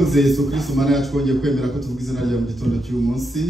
Urakoze yesu kristo mana yacu twongeye kwemera ko tuvuga izina ryawe mu gitondo cy'uyu munsi.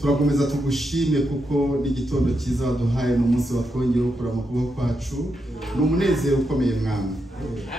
Turakomeza tugushime kuko n'igitondo cyiza waduhaye mu munsi watwongeye ukura mu kuboko kwacu. Ni umunezero ukomeye mwana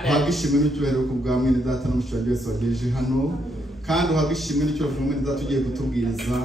uhabwa ishimwe n'icyubahiro ku bwa mwene data n'umushoragi wese wagejeje hano. Kandi uhabwa ishimwe n'icyubahiro mwene data ugiye kutubwiriza.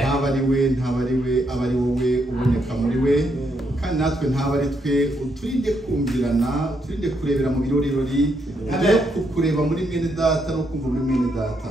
Ntaba ari we ntaba ari we aba ari wowe uboneka muri we. Kandi natwe ntaba ari twe uturinde kumvirana uturinde kurebera mu birorirori no kukureba muri mwene data no kumva muri mwene data.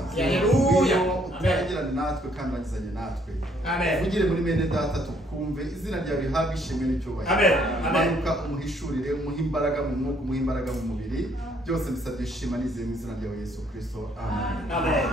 Utangirane natwe kandi wagizanye natwe. Amen. uvugire muri mwene data tukumve izina ryawe rihabwe ishimwe n'icyubahiro. Manuka umuhishurire umuhe imbaraga mu mwuka umuhe imbaraga mu mubiri. Byose mbisabye shima nizeye mu izina ryawe yesu kristo. Amen. Amen.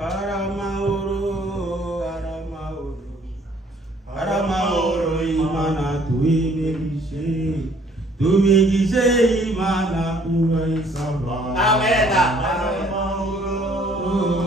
aramahoro karama ọ̀rọ̀ ìmọ̀nà tó emerise tó megise ìmọ̀nà kúrò isaba. Ameda. karama ọ̀rọ̀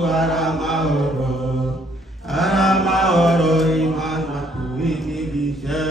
karama ọ̀rọ̀ karama ọ̀rọ̀ ìmọ̀nà tó emerise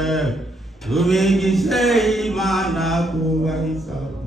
tó megise ìmọ̀nà kúrò isaba.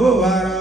ó wàrà.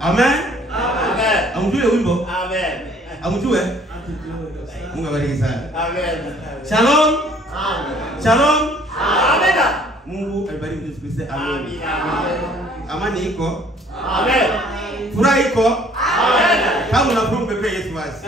Amen. Amen. Amjue wimbo? Amen. Amjue? Mungu abariki sana. Amen. Shalom. Shalom. Amen. Mungu alibariki Kristo. Amen. Amen. Amani iko. Amen. Furaha iko. Amen. Kama unafuraha mpepe Yesu basi.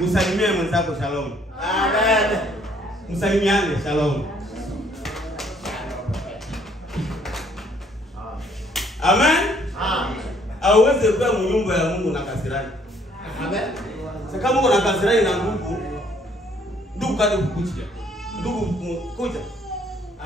Usalimie mwenzako shalom. Amen. Msalimiane shalom. Amen. Amen. Auweze kuwa mnyumba ya Mungu na kasirani. Amen. Sasa kama uko na kasirani na nguvu, ndugu kaje kukuja. Ndugu kuja.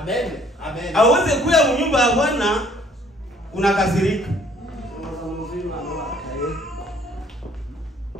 Amen. Amen. Auweze kuwa mnyumba ya Bwana unakasirika.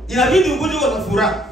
Inabidi ukuje uko na furaha.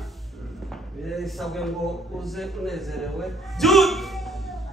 Bisabwe ngo uze unezerewe. Juu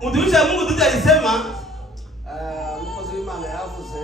mtumishi wa Mungu tuta alisema Ah, w'Imana yavuze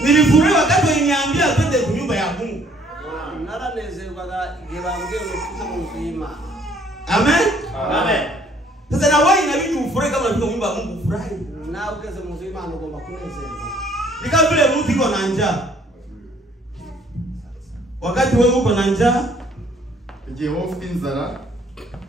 nilifurahi wakati waliniambia twende ku nyumba ya Mungu. naranezerwaga igihe bambwiye ngo tuze mu nzu y'Imana. Amen. Amen. Sasa na wewe inabidi ufurahi kama unafika nyumba ya Mungu ufurahi. na ugeze mu nzu y'Imana ugomba kunezerwa. Ni kama vile mtu iko na njaa. Wakati wewe uko na njaa, wowe inzara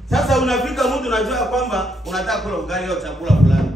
sasa unafika mtu unajua kwamba unataka kula ugali au chakula fulani.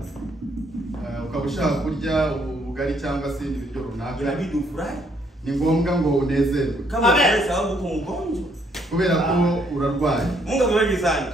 Uh, ukaba ushaka kurya ugali cyangwa se ibindi biryo runaka Inabidi ufurahi. ni ngombwa ngo unezerwe Kama kwa sababu uko mgonjwa. kubera ko urarwaye Mungu abariki sana.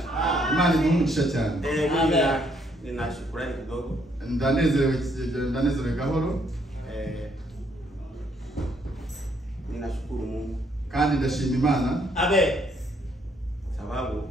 imana ni umugisha cyane Eh, nina shukrani kidogo. ndanezerewe ndanezerewe gahoro Eh, ninashukuru Mungu kandi ndashima imana abe sababu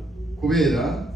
kubera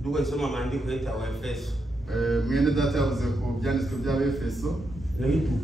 ndugu nsoma maandiko yetu wa Efeso eh, mwene data yavuze ku byanditswe bya Efeso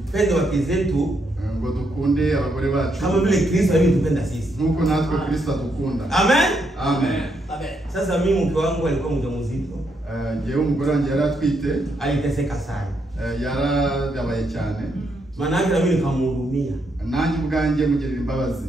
tupende wake zetu eh, ngo dukunde abagore bacu kama vile Kristo alivyotupenda sisi. nuko natwe kristo atukunda Amen. amen Amen. Sasa mimi mke wangu alikuwa mjamzito, Eh, ngewe umugore wanjye yari atwite aliteseka sana. eh, yaradabaye cyane na mimi nikamhurumia. nanjye ubwanjye mugirira imbabazi.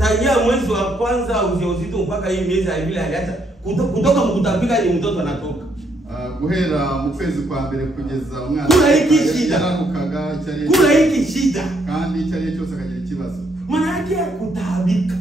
Tangia mwezi wa kwanza ujauzito mpaka hii miezi ya vile aliacha kuto- kutoka mkutapika ni mtoto anatoka. uh, guhera mu kwezi kwa mbere kugeza umwana kuna hiki shida. yararukaga cyari ari hiki shida. kandi cyari ari cyo cyose akagira ikibazo Maana yake kutabika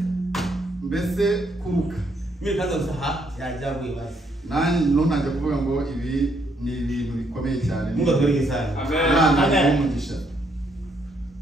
mbese kuruka Mimi kaza usaha ya ajabu basi nani nanjye nje kuvuga ngo ibi ni ibintu bikomeye cyane Mungu atubariki sana. amen Amen. umugisha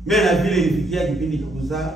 Mimi na vile nifikia kipindi cha kuzaa.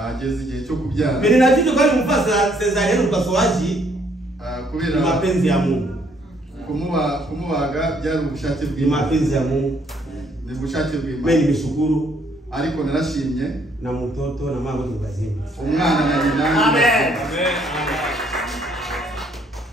Ageze igihe cyo kubyara mbere ninajua kwa mfasa cesarean upasuaji Ah, kubera mapenzi ya Mungu. kumuba kumubaga byari ubushake Ni mapenzi ya Mungu. ni ubushake Mimi bw'Imana nimeshukuru ariko narashimye na mtoto na mama ni bazima umwana na nyina Amen.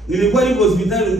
Nilikuwa niko hospitali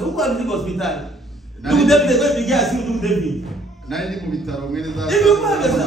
huko niko hospitali. Ndugu David alikuwa pigia simu ndugu David. nari ndi mu bitaro mwene za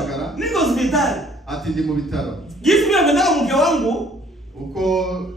kwa Niko hospitali. Ati ndi mu bitaro. Gisi mwe ametaka mke wangu, uko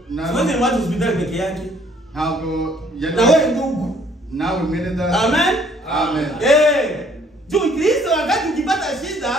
siwezi na nimwache hospitali peke yake. ntabwo yari na wewe ndugu. Nawe mwene da amen. Amen. Eh. Juu kristo wakati ukipata shida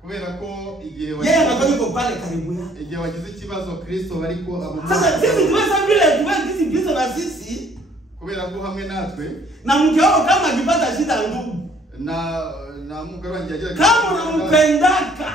kubera ko igihe yeye wagize- anakuwa yuko pale karibu yako igihe wagize ikibazo kristo bariko sasa sisi tuweza vile tuweza sisi kristo na sisi. Kubera ko hamwe natwe. Na mke wako kama akipata shida ndugu. Na na mke wangu kama unampendaka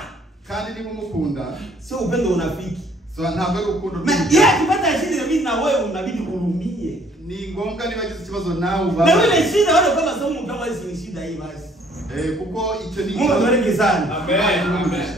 kandi niba umukunda sio upendo unafiki. So ntabwo ari urukundo yeye akipata shida mimi na wewe unabidi urumie ni ngombwa niba agize ikibazo nawe na wewe shida wale kama sio mke wako si shida hii basi. Eh, kuko icyo ni Mungu abariki sana. Amen. Amen.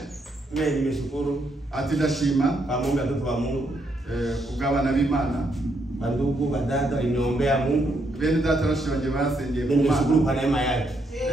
ni nimeshukuru. Ati ndashima kwa Mungu watoto wa Mungu. Eh, kubw'abana b'imana bandugu badada waliniombea Mungu. Bene data bashibanje basengeye ku ku nimeshukuru mana kwa neema yake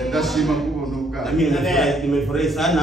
ndashima kubuntu na bwawe mimi nimefurahi sana.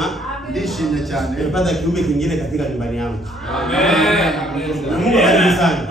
Cyane nimepata kiumbe kingine katika nyumbani yangu. Amen. Mungu sana.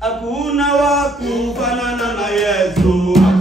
Hakuna wa kufanana na Yesu. Wewe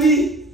mali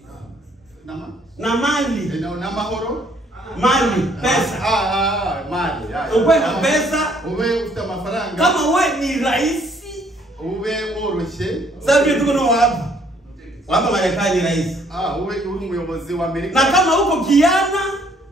na mali, na- mahoro mali, pesa. Ah, ah, ah, mali ah, Ukuwe na ah. pesa ube ufite amafaranga kama we ni rahisi. ube woroshye Sasa ya tuko na hapa. Hapa Marekani rahisi. ah, ube uri umuyobozi wa Amerika Na kama uko kiana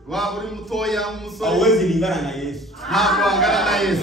waba uri mutoya umusore hauwezi lingana na Yesu. ntabwo wangana na yesu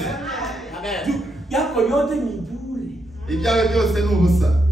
Amen. Yako yote ni bure. ibyawe byose ni ubusa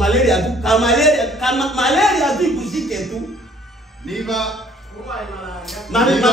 malaria tu, ka malaria, ka malaria tu kuzike tu. niba Na niba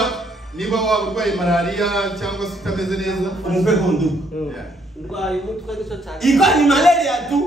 niba waba urwaye malariya cyangwa se utameze neza umpe hundu Iko ni malaria tu.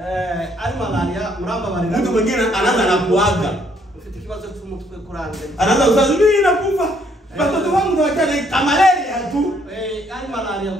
Eh, ari malaria murambabarira Mtu mwingine anaanza na kuaga. ufite ikibazo cy'umutwe kuranze Anaanza kusema mimi nakufa. batoto wangu ndo kama malaria tu. Eh, ari malaria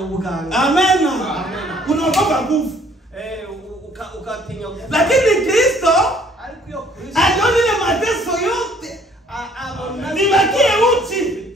ubuganga Amen. Amen. Unaogopa nguvu. Eh, uka-. Lakini Kristo aliona ile mateso yote. Nibakie uchi.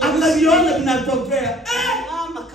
Akaviona vinatokea. Eh, mama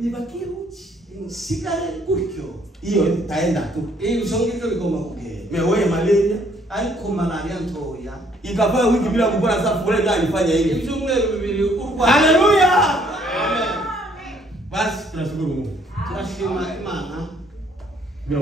nibakie uchi. nsigare gutyo Hiyo itaenda tu. ibyo ngibyo bigomba kugenda mewe malaria. ariko malaria ntoya ikavaa wiki bila kupona sasa fulani ndio alifanya hivi. ibyumweru bibiri urwaye Haleluya. Amen. Basi tunashukuru Mungu. Turashima imana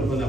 kupona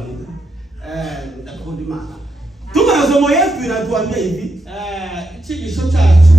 eh, ndakunda imana Tuko na somo yetu inatuambia hivi. Eh, icyigisho cyacu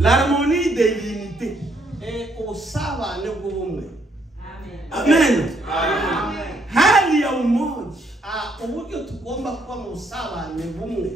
L'harmonie de l'unité. eh, ubusabane bw'ubumwe Amen. Hali ya umoja. Ah, uburyo tugomba kuba mu busabane bumwe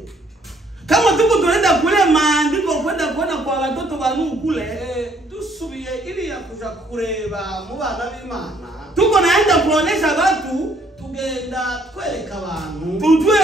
Kama tuko tunaenda kule maandiko kwenda kuona kwa watoto wanu kule, Eh, tusubiye ili ya kuja kureba mu bana b'imana. Tuko naenda kuonesha watu tugenda twereka abantu. Tujue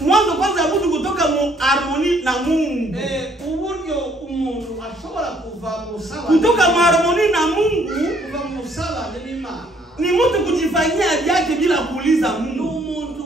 mwanzo kwanza mtu kutoka mu harmoni na Mungu. Eh, uburyo umuntu ashobora kuva mu Kutoka mu harmoni na Mungu. Kuva mu busabane n'imana ni mtu kujifanyia vyake bila kuuliza Mungu. umuntu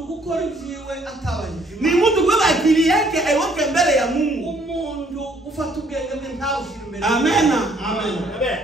Ni mtu kuweba akili yake aiweke mbele ya Mungu. umuntu ufata ubwenge bwe ntawushyira imbere Amena. amen Amen.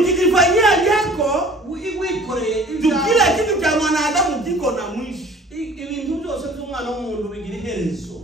Ukijifanyia vyako wikoreye kila kitu cha mwanadamu kiko na mwisho. Ibintu byose by'umwana w'umuntu bigira iherezo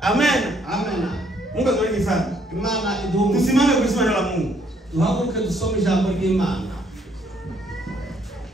Amen. amen Mungu atubariki sana. imana iduhe Tusimame kulisema neno la Mungu. Tuhaguruke tusome ijambo ry'imana Eh, msao usome ile kwanza ile mwanzo Petro ya mwanzo Ah,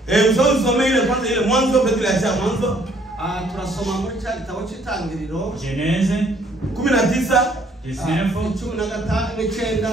turasoma muri cya gitabo cy'itangiriro Genèse 19 19, cumi na gatanu n'icyenda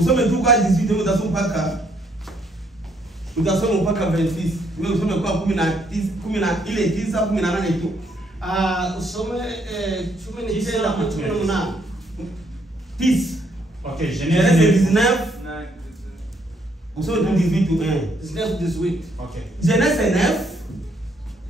usome tu kwa 18 utasoma mpaka. Utasoma mpaka 26. Wewe usome kwa 10 na 10 10 na ile 9 18 tu. Ah, usome eh, cumi n'icyenda ku cumi n'umunani tisa. Ok, Genèse Genèse 19 usome tu 18 tu 1 19 18 Ok. Genèse 9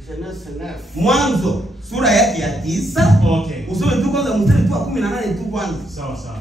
Genèse 9 mwanzo sura yake ya tisa Ok. usome tu kwanza mstari tu wa kumi na nane tu kwanza Sawa sawa.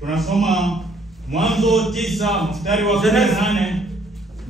Tunasoma Mwanzo 9 mstari wa kumi na nane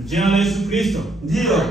jina la Yesu Kristo. Ndio.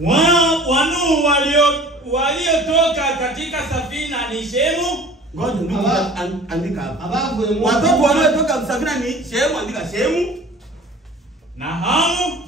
Wana wa Nuhu walio waliotoka katika safina ni Shemu ngoja ndugu andika hapa. watoto wanaotoka msafina ni shemu andika shemu na Hamu.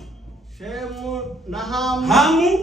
Shemu na Hamu. Hamu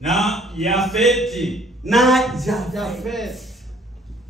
na Yafeti. na jafet Jafet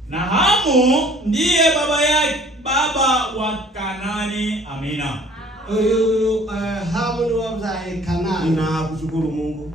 Na Hamu ndiye baba yake baba wa Kanani. Amina. Huyu uh, Hamu ni wabyaye Kanani. Ninakushukuru mungu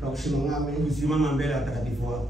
turagushima mwami kusimama mbele ya watakatifu wako.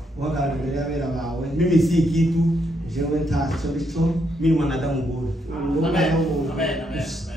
Imbere y'abera bawe mimi si kitu. Jewe tacho mimi ni mwanadamu bora.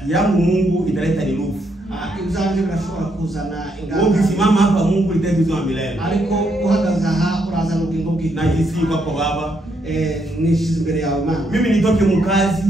Yangu mungu italeta nirufu Ah, ibyanjye birashobora kuzana ingamba ukisimama hapa mungu litaleta uzima milele. Ariko uhagaze aha urazana ubugingo bw'iteka najisii kwako baba. Eh, nishize imbere yawe mana mimi nitoke mukazi.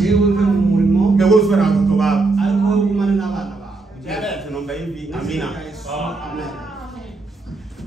Jewe mve mu murimo usiwe na watoto wako. Ariko ugumane n'abana bawe tunaomba hivi. Amina. Amen.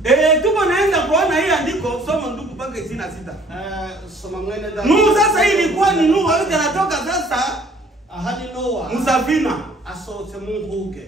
Eh tuko naenda kuona hii andiko soma ndugu mpaka ishirini na sita Eh, soma mwene da. nuhu sasa hii ilikuwa ni nuhu yote anatoka sasa ahadi Noa. Musafina. Asote Mungu uke.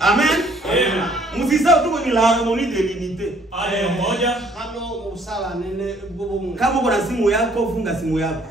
amen Amen. Musisao tuko ni la harmonie de l'unité Aya moja. hano mu nene bubu Mungu. kama uko na simu yako funga simu yako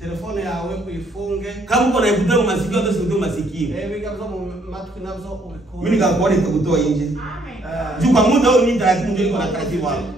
telefone yawe uyifunge. Kama uko na ikutoa masikio hata sikutoa masikio. Eh, byo mu matwi nabyo ubikure mimi nikakuona itakutoa nje Eh, juu kwa muda huu mimi taratibu ndio niko na taratibu wangu.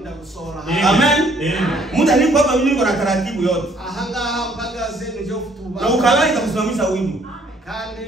Amen. hano. amen. Amen. muda niko hapa mimi niko na taratibu yote. Ahanga mpaka zenu nije ufite na ukalali itakusimamisha wimbo. Kandi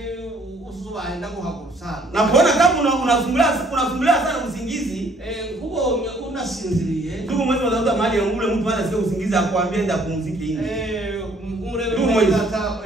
uzubaye ndaguhagurutsa hano na kuona kama unafungulia unafungulia sana usingizi. Eh, nkubonye unasinzirie ndugu mwezi watafuta mahali ya ule mtu anasikia usingizi akwambia ndio kupumzike nje Eh, mwenye-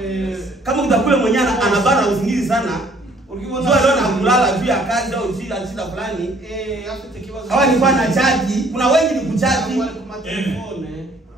eh, kama utakule mwenyewe ana- anabana usingizi sana. Urikibona leo na kulala juu ya kazi au shida shida fulani. Eh, hawa ni na chaji kuna wengi ni kuchaji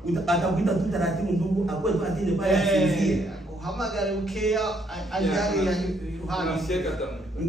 Uta- atakuita tu taratibu ndugu akuwe tu atinde pale asinzie Eh, uhamagare bukeya a- ari hariya iruhande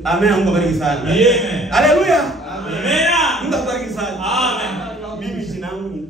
amen. Mungu akubariki sana. Amen. haleluya Amen. mungu akubariki sana. Amen. mimi jina langu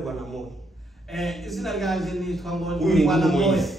bwana moyo Eh, izina ryanjye nitwa ngo Moise. Moise.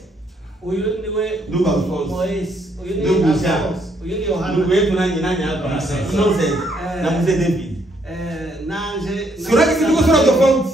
uyu niwe Alphonse. Moise. uyu ni Jean. Uyu ni Yohana ndugu yetu nani nani hapa Innocent. Innocent Eh. na mzee David Eh, nanje sura hizi tuko sura tofauti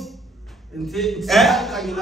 nti Eh? sitandukanye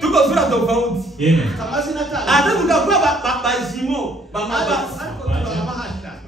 tuko sura tofauti Amen. sina atanu hata tukakuwa ba ba bajimo ba mabasi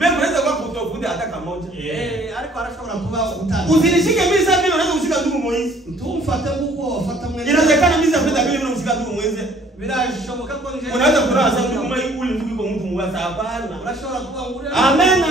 mimi kunaweza kuwa kutofauti hata kamoja Eh, ariko arashobora kuba utanu usinishike mimi sasa mimi unaweza kushika ndugu Moise ntumfate kuko wafata mwene inawezekana mimi sasa vile vile unamshika ndugu Moise birashoboka ko nje unaweza kuona sasa ndugu Moise ule ndugu yuko mtu mwasa hapana. Urashobora kuba ngure Amen.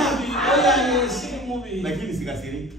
oya ni simu mubi lakini sikasiriki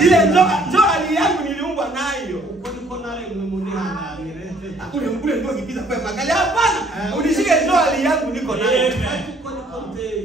ile ndo hali yangu niliumbwa nayo. Uko niko naremwe muri hanganire ule ule ndio kipiza kwa makali hapana. Eh. unishike ndo hali yangu niko nayo.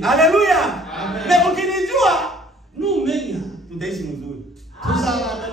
Haleluya. Na ukinijua numenya ndaishi mzuri.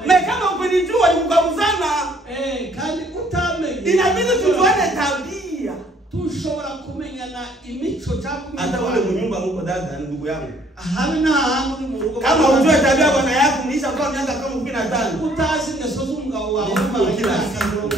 Na kama ukinijua ni kukabuzana eh kali utame. Inabidi tujuane tabia tushobora kumenyana imico cyangwa hata ule mnyumba muko dada ndugu yangu. Habe nta hantu uri mu rugo. Kama ujue tabia bwana yako mlisha kwa miaka kama kumi na tano. Utazi ingeso z'umugabo wawe Ni umara kila siku.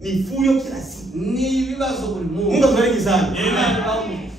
ni fuyo kila siku. Ni ibibazo buri mungu. Munsi akubariki sana. Amen.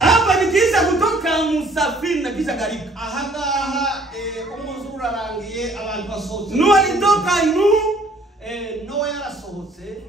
hapa nikiisha kutoka msafiri na kisha gharika aha ngaha eh, umwuzure urarangiye abantu basohotse nuhu alitoka nuhu. Eh, nowa yarasohotse.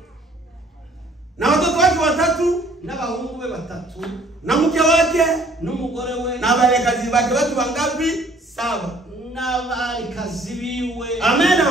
Na watoto wake watatu n'abahungu be batatu. na mke wake n'umugore we. na barekazi bake watu wangapi saba. N'abarikazi biwe. Amena.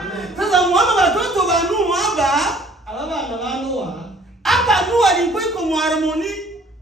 Amen. sasa mwaba watoto ba nuhu hapa aba bana ba nowa hapa nuhu alikuwa iko muharmoni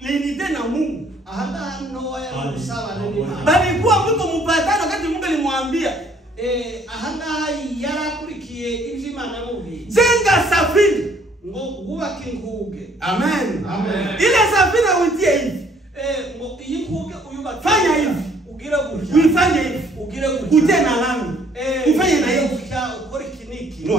linite na mungu? Aha noa ya busabane n'imana balikuwa mwiko mupatano kati mungu alimwambia. Eh, aha ngaha yarakurikiye ibyo imana mubi. Zenga safina ngo wubake inkuge. Amen. Amen. ile safina uitie hivi. Eh, ngo iyi nkuge uyubake Fanya hivi. ugire gutya. Uifanye hivi. Ugire uje na lami. Eh, ufanye na hiyo ukisha ukora ikiniki. Nuhu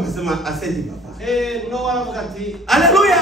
akasema asante baba. Eh, no aravuga ati haleluya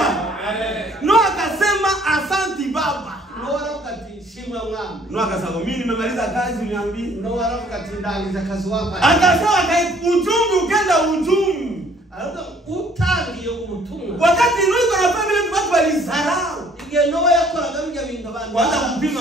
no akasema asante baba. No aravuga ati shima mwana no akasema mimi nimemaliza kazi uniambie Nowa aravuga ati ndangiza kazi wapa akasema kai ujumbe ukenda ujumbe aravuga utangiye ubutumwa wakati Nuhu iko nafanya vile watu walisarau igihe Nowa yakoraga bijya bintu abantu kwanza kupima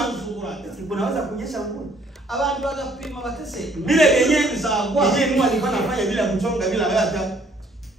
barasuzugura. kunaweza kunyesha mvua abantu bagapima batese. Vile yenyewe bizagwa yenyewe Nuhu alikuwa anafanya bila kuchonga bila hata.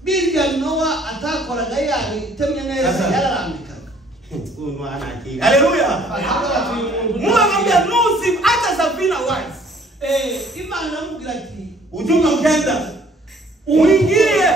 Birya Nowa atakoraga yabitemye neza Sasa. yararambikaga hana akili. Haleluya! Mungu akamwambia Nuhu si hata safina ima Eh, Imana kila ati ujumbe ukenda uingie.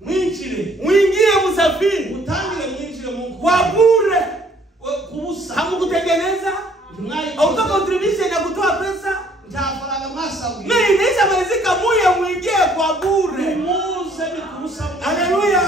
Mwinjire uingie msafiri utangire mwinjire Mungu. Kwa bure. Kubusa hamukutengeneza Ntimwari- auto contribution ya kutoa pesa. Mimi inaisha malizika muye mwingie kwa bure. Haleluya.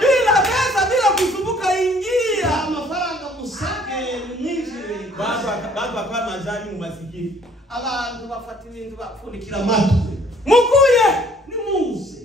Bila pesa bila kusumbuka ingia. Majani mumasikini abantu bafata ibintu bapfundikira amatwi mukuye. Nimuze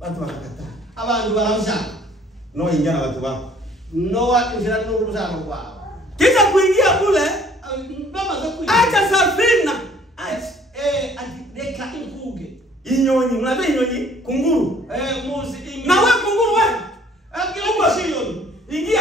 bantu wakakataa abantu baravyanga no ingia na watu wako nowa injira n'urubyaro rwawe kisha kuingia kule acha safina Eh, reka inkuge inyonyi mnavyo inyonyi kunguru Eh, muzi na we kunguru we ingia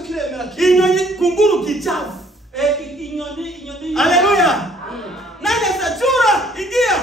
kiremera inyonyi kunguru kichafu Eh, inyonyi haleluya Mm. nani sachura ingia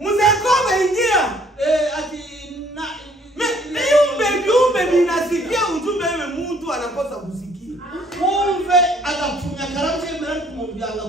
mzekobe ingia Eh, ati na Mi- viumbe vinasikia ujumbe wewe mtu anakosa kusikia. Wumve agapfunya karabyemera ariko umuntu yanga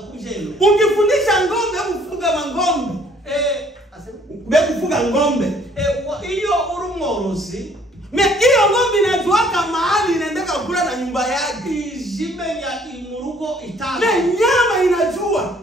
ukifundisha ng'ombe kufuga mang'ombe. Eh, asema- be kufuga ng'ombe. Eh, wa- iyo uri umworozi me hiyo ng'ombe inajuaka mahali inaendeka kula na nyumba yake. Ijimenya mu rugo itaha me nyama inajua.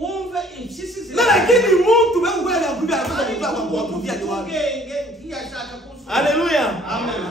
Wumve impyisi ziri- lakini mtu wewe kweli akubia anakosa kujua Haleluya. Amen.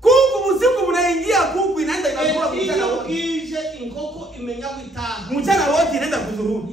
Kuku usiku mnaingia kuku inaenda inakula mchana wote. Ije inkoko imenya kuitaha. Mchana wote inaenda kuzururu.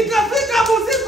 Ikafika usiku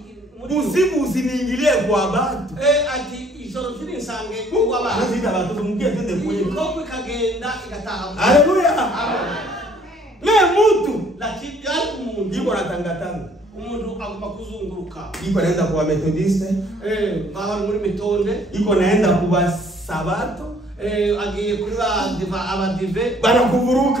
iko naenda kwa methodiste. Eh, baba muri mitonde. Iko naenda kwa sabato. Eh, agiye kuri ba diva abadive banakuvuruka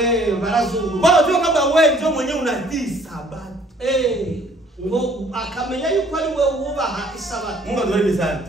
Eh, barazunguruka jua kama wewe ndio mwenyewe unatii sabato. Eh, ngo akamenya yuko ari we wubaha isabato. Mungu atubariki sana.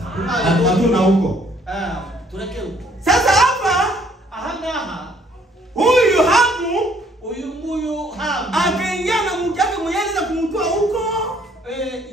Hatuna huko. Ah, sasa hapa aha ngaha huyu hamu huyu huyu hamu. akaingia na mke wake mwenyewe kumtoa huko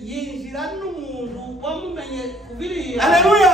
yinjira n'umuntu wamumenye kubiriya haleluya.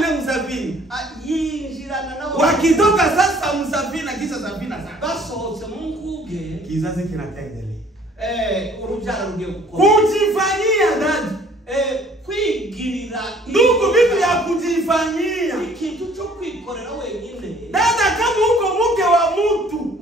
Naye msafiri Ah, yinjirana nabo wakitoka sasa msafiri na kisha safina sana basohotse mu nkuge kizazi kinataendelea eh, urubyaro rugiye gukora kujifanyia dadi. Eh, kwigirira nuko vitu ya kujifanyia ikintu cyo kwikorera wenyine. Dada kama uko mke wa mtu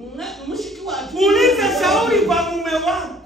mushiki wacu ulize shauri kwa mume wako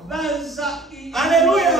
Haleluya.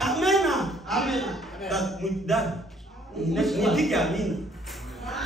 amena amen. Da- mu- dada nitike amina.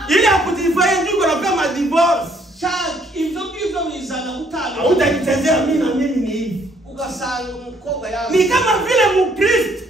Ili akujifanyia ndiko na kama divorce. Shaki ibyo ngibyo bizana gutanga hautajichezea mimi na mimi ni hivi. Ugasanga umukobwa ni kama vile mkristo.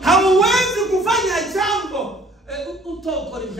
Hauwezi kufanya jambo eh,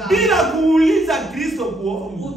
bila kuuliza kristo kuomba.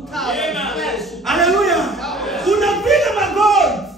Haleluya unapiga magoti. U-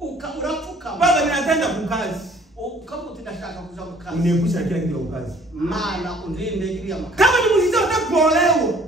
uka- urapfukama baba ninatenda kukazi. Ukavuga uti ndashaka kuja mu kazi uniepusha kila kitu ya ukazi mana undinde iriya makazi. Kama ni msichana unataka kuolewa.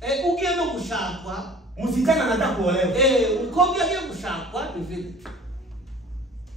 Eh, ugiye no gushakwa msichana anataka kuolewa. Eh, umukobwa agiye gushakwa ni vile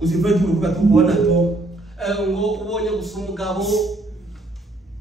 usifanye tu unavuka tu kuona tu. Eh, ngo ubonye gusa umugabo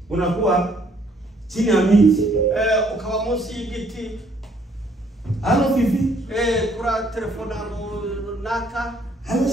unakuwa chini ya miti. Eh, ukaba munsi y'igiti halo fifi. Eh, kura telefone ahantu runaka halo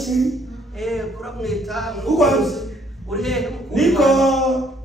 Eh, kuramwita Uko uri hehe Niko?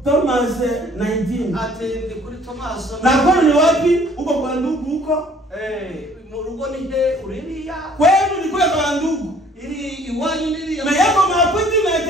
Thomas 19. ati ndi kuri Thomas Na kwani ni wapi? Uko kwa ndugu huko? Eh, mu rugo ni he uririya Kwenu ni kule kwa ndugu. ili iwanyu Na yako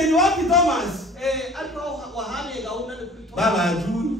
ni wapi Thomas? Eh, ni kuri Baba ajui.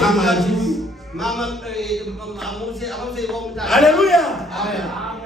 Mama ajui. mama eh, mama bo Haleluya. amen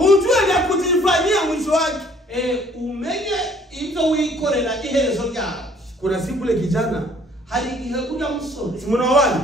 Ujue vya kujifanyia mwisho wake. eh umenye ibyo wikorera iherezo ryawe Kuna siku ile kijana hari igihe ujya musore si mnaoana?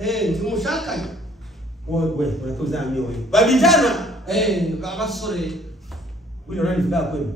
eh ntimushakanye Wewe mio wewe. Babijana eh abasore wewe unani vibaya kwenu?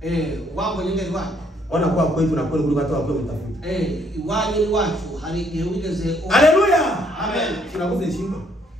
eh wabonye ngeri wapi Ona kwa kwetu na kweli kuliko hata kwetu kwenu mtafuta. eh iwanyu ni watu hari igihe ugeze Haleluya. Amen. Tunakuza heshima.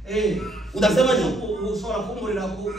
Eh Utasema nini? Ushobora kumurira ku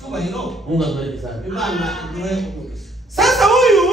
cyubahiro Mungu akubariki sana. imana iduhe umugisha Sasa huyu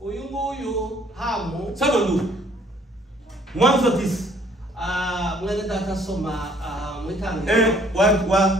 uyu nguyu hamu sasa ndu Mwanzo tisa. ah, mwene data soma ah, mwitangiriro Eh, wa wa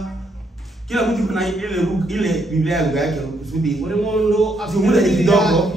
kila mtu kuna ile ile Biblia ya lugha yake kusudi. buri ni Biblia kidogo.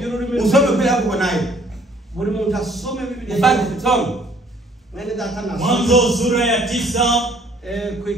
Usome pia hapo naye. buri muntu asome biblia Mfanye yose. soma. mwene data nasome Mwanzo sura ya tisa eh, ku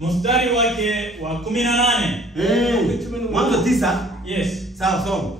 mstari wake wa kumi na nane. Mm. Mwanzo tisa. Yes. Sawa soma.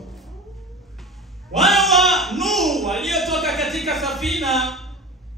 Wana wa Nuhu waliotoka katika safina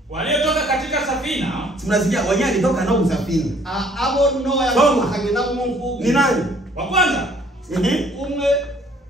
waliotoka katika safina Tunazikia wenyewe alitoka nao safina Ah, abo noya yatandukanye nabo mu mvugo Ni nani? wa kwanza Mhm. umwe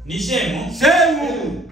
ni Shemu, Shemu.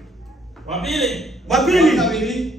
wa pili Wa wa pili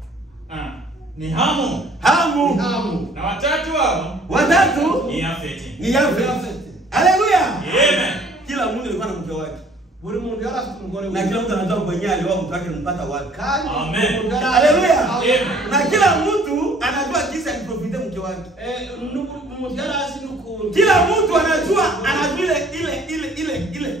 ni Hamu Hamu. ni hamu na watatu wao Watatu ni Yafeti. ni Yafet. Yafeti. Haleluya. Amen. Kila mtu alikuwa na mke wake. buri mundu yari afite umugore Na kila mtu anajua mwenyewe aliwa mke wake mpata wapi. Amen. Haleluya. Amen. Na kila mtu anajua kisa aliprofite mke wake. Eh, nuku yari azi n'ukuntu Kila mtu anajua anajua ile ile ile ile ile.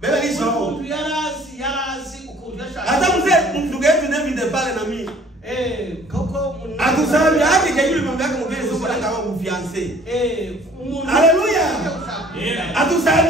Bebe hizo mtu yari asi yari asi ukuntu Hata mzee mtu yetu David pale na mimi. Eh koko Akusabi aje kajuli mambo yake mgeni soko la kama kufiance. eh umuntu Haleluya.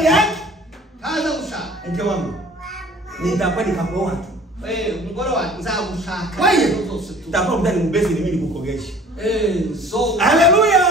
yake kaza gushaka mke wangu. Nitakuwa nikakuoa tu. eh nzagushaka Wewe. Tu Nitakuwa mtani mbesi ni mimi nikukogesha. eh so Haleluya.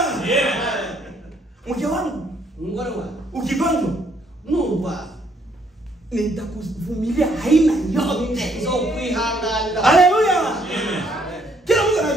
Mke wangu ukigonjwa numva nitakuvumilia haina yote. Haleluya. Amen.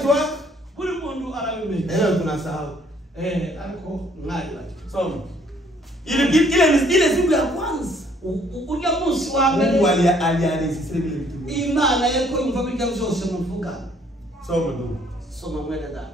Kila buli muntu arabimenya Leo tunasahau. eh ariko mwari bati Soma. Ile ile ile siku ya kwanza urya munsi wa mbere Mungu ali alianisisire vile vitu. imana yako yumva birya byose muvuga Soma ndugu. soma mwene data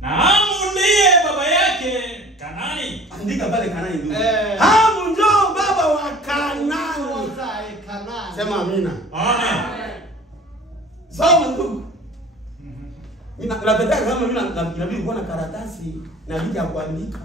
Na ndiye baba yake Kanani. Andika pale Kanani ndugu. Eh. Hamu ndio baba wa Kanani. kanani Sema amina. Amen. Soma ndugu. Mimi napenda kama mimi na- inabidi kuwa na karatasi na vitu ya kuandika.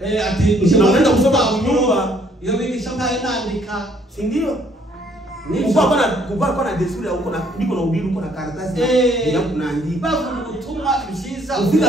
eh ati Na unaenda kusoma nyumba. iyo bigisha mbaye nandika Si ndio? Ni Kupa kwa na kupa kwa na desturi ya uko na ndiko na uko na karatasi Eh. ya bavuga ubutumwa Ufika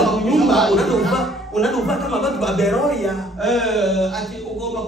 nyumba kama Beroya. eh ati ugomba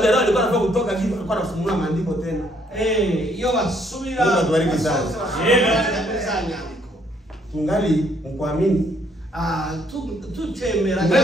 Beroya walikuwa wanafaa kutoka walikuwa maandiko tena. eh Mungu atubariki sana. Tungali mkuamini. ah tu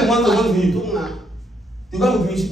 mwanzo mwanzo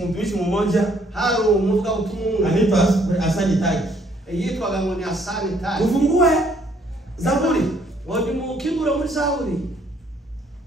mtumishi mmoja hari umuvuga ubutumwa anaitwa Asani Taki. yitwaga ngo ni Asani Tari ufungue Zaburi. ni mukingura muri Zaburi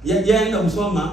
Ya- Yeye anaenda kusoma.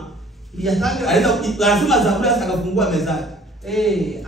yatangira Anaenda lazima Zaburi hasa akafungua meza eh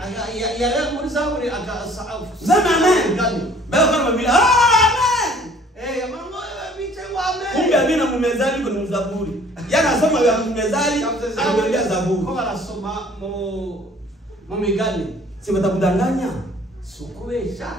yale muri Zaburi akasa Sema amen. gani Baba kama bila ah amen. eh biche wa Kumbe amen amina mumezani kwa Zaburi. Yeye anasoma ya mumezali zaburi ko Zaburi. barasoma mu mu migani Si watakudanganya. sukubesha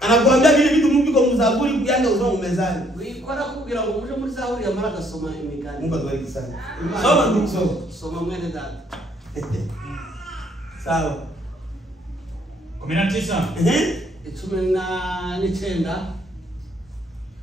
Anakuambia vile vitu Mungu kwa mzaburi kuenda usoma mezali wikora kubwira ngo muje muri Zaburi yamara agasoma imigani Mungu atubariki sana. Soma ndugu soma. soma mwene dada Sawa. kumi na tisa. Ehe. icumi na n'icyenda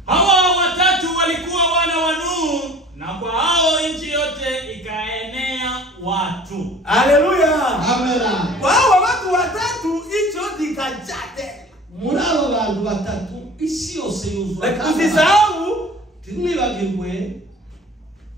Hawa watatu walikuwa wana wa Nuhu, na kwa hao nchi yote ikaenea watu. Haleluya, amen. Kwa hao watu watatu nchi yote ikajate, muri abo bantu batatu isi yose yuzura. Usisahau ntiwibagirwe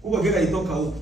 kuba kera itoka huko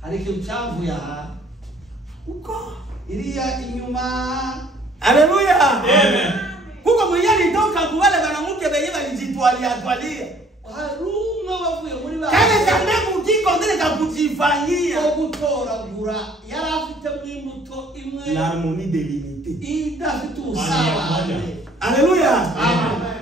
hari ikintu cyavuye aha uko iriya inyuma. Haleluya, amen. Kuko mwenye alitoka kuwale wanawake wenye walijitwalia twalia, haruma wavuye muri mbegu kiko ndile kakujifanyia ko gutoragura yari afite mu imbuto imwe l'harmonie de idafite ubusabane aleluya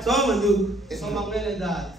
soma ndugu soma mwene data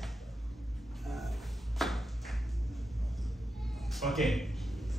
Okay.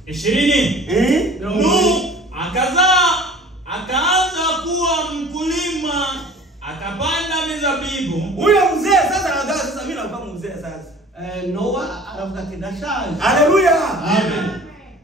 Ishirini. eh? Nuhu akazaa akaanza kuwa mkulima akapanda mizabibu. Huyo mzee sasa sasa mimi nakuwa mzee sasa Eh, nowa aravuga ati ndashaje haleluya! Amen.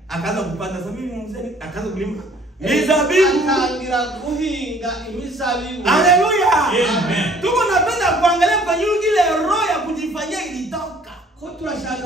akaanza kupanda sasa mimi mzee akaanza kulima. Mizabibu atangira kuhinga imizabibu haleluya! Amen. tuko napenda kuangalia kwenye ile roho ya kujifanyia ilitoka. Ko turashaka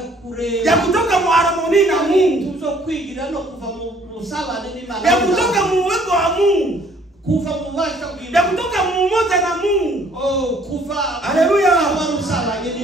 ya kutoka mu harmoni na Mungu. Tuzo kwigira no kuva mu busabane n'imana ya kutoka mu uwepo wa Mungu. Kuva mu bubasha ya kutoka mu umoja na Mungu. Oh, kuva Haleluya.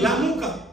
lamuka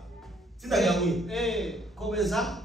sitagawia Eh, komeza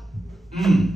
Mm.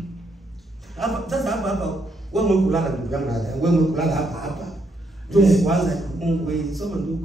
hapa sasa hapa hapa wewe mwe kulala ndugu yangu na wewe mwe kulala hapa hapa. Ndio kwanza Mungu wewe soma ndugu.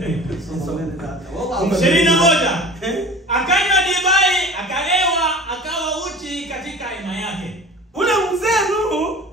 Soma ndugu data. Wowe Kumbe- Ishirini na moja. Eh? Akanywa divai, akalewa, akawa uchi katika hema yake. ule mzee Nuhu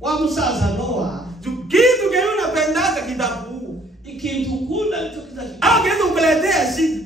wa msasa Noa. Kitu kenye unapendaka kitabu ikintu ukunda nicyo kiza au kiweza kukuletea shida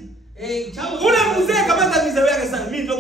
Cyangwa ule mzee kamata mizee yake sana. Mimi ndio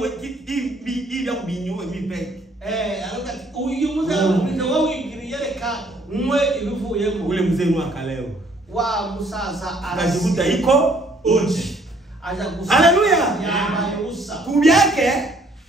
hivi ya kubinyue mimi peke. Eh, ati uyu muzee aramubwira wao ingiriele ka mwe ibivuyemo ule mzee Nuhu leo wa musaza akajikuta iko Uchi. aja gusa Haleluya. yambaye ubusa ku byake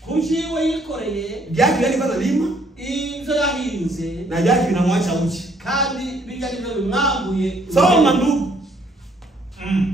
kujiwe yikoreye byake yari kwanza lima? Ibyo yahinze na byake vinamwacha uchi. Kandi bijya nibyo bimwambuye soma ndugu. Mm.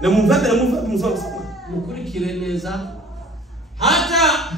Na mumfate na mumfate msoma soma mukurikire neza. Hata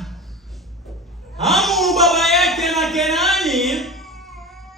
Hamu baba yake na Kenani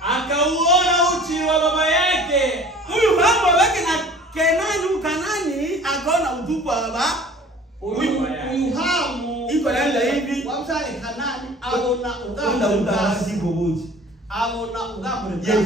akauona uchi wa baba yake. Huyu mama yake na Kenani huyu Kanani akaona utupu wa baba. Uyu Huyu- hamu iko naenda hivi. wamsali kanani aona hasi se gobuji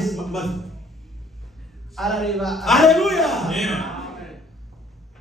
se ma- ma- arareba. Haleluya! Amen.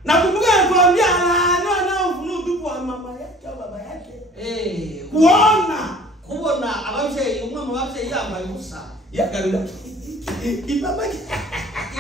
Nakumbuka alikwambia anaona nao ufunuo utupu wa mama yake au baba yake. Eh, kuona. kuona ababyeyi umwe mu babyeyi yambaye ubusa yakarira ibaba.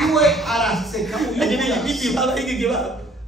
Iwe araseka uyu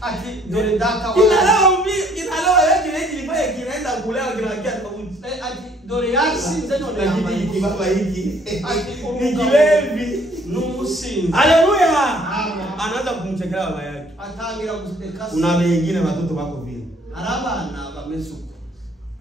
lakini mwana. hiki baba hiki kibaba ati dore data wa kinaleo mbi kinaleo yake ile kilifanya kinaenda kulea kinakia kabuji Eh, ati dore yasinze none lakini yambaye hiki ubusa baba hiki. Ati ni umugabo kilevi n'umusinzi haleluya Amen. anaanza kumchekelea baba yake. Atangira guseka se kuna wengine watoto wako vile. Hari abana bameze uko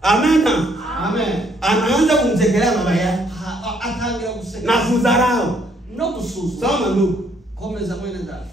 amena amen. Anaanza kumchekelea baba yake. Ha- a- atangira guseka na kudharau no gusuzuma soma ndugu. Komeza mwene data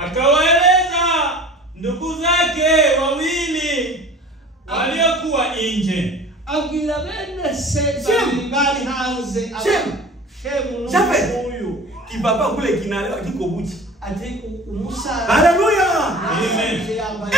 Akawaeleza ndugu zake wawili waliokuwa nje. abwira bene Shemu. hanze aba- Shemu. shemu huyu. Kipapa kule kinalewa kiko buchi ati umusaza haleluya! Amen. yambaye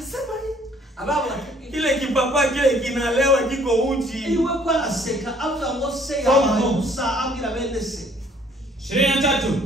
asema hii. Ababura kile kipapa kile kinalewa kiko uchi iwe ko araseka avuga ngo se Soma. yambaye abwira bene se ishirini na tatu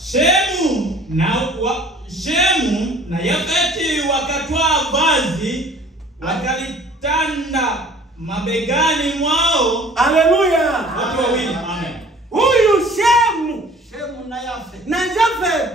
Shemu na wa, Shemu na Yafeti wakatwaa vazi wakalitanda mabegani mwao. Haleluya watu wawili. Amen. huyu shemu. Shemu na Yafeti na Yafeti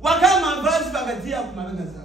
wakaa mavazi wakatia mabega zao.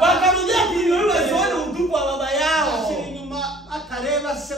Wakarudia kinyume zoni utupu wa baba yao.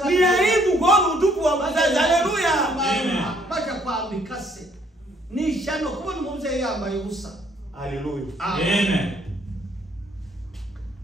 Ni aibu kuona utupu wa mzazi aleluya Amen. kwa mikase. se ni ishano kubona umubyeyi yambaye ubusa haleluya Amen.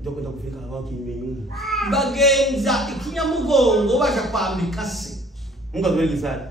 ndio kwenda kufika hao kimenyumu bagenza ikinyamugongo baja kwambika se sana.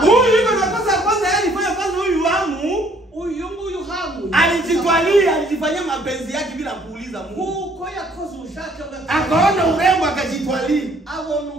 Huyu yuko na kosa kwanza yeye alifanya kwanza huyu wangu uyu nguyu hamu. Alijitwalia alijifanyia mapenzi yake bila kuuliza Mungu. Huko yakoze ubushake akaona urembo akajitwalia. Abona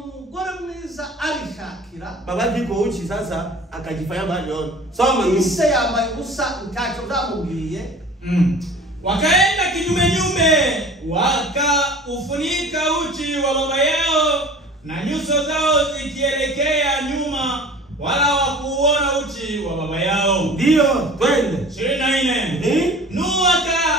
umugore mwiza baba kiko uchi sasa akajifanya bado soma ise yambaye ubusa ntacyo zamubwiye Mm. Wakaenda kinyume kinyumenyume, wakaufunika uchi wa baba yao, na nyuso zao zikielekea nyuma, wala wakuona uchi wa baba yao. ndio twende ishirini na nne. Eh? Nuhu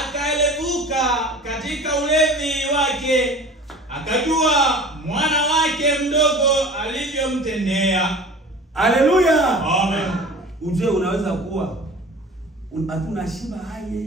akaelevuka katika ulevi wake, akajua mwana wake mdogo alivyomtendea. haleluya! Amen. ujue unaweza kuwa hatuna shiba haye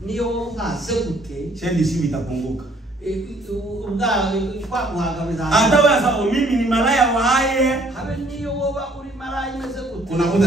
niyo nkase gute shendi shiba itapunguka. Kwaguhagamiza hata wewe sasa mimi ni malaya waaye, habe niyo woba uri malaya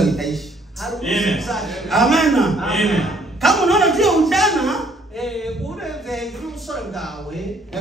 vitaishi Amen. amena Amen. kama unaona juu ya ujana Eh, ule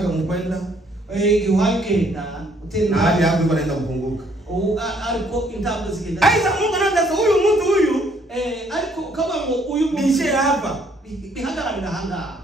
ndio bwawe eh, igihe uhagenda na hali utenda yako iko naenda kupunguka. U- a- ariko intambwe zigenda aisa mungu anaanza huyu mtu huyu Eh, ariko ukaba ngo uyu muntu bishe hapa. Bi- bihagararira ahangaha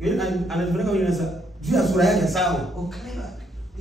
Yeye an- anatupeleka kwenye nasa juu ya sura yake sawa. Ukareba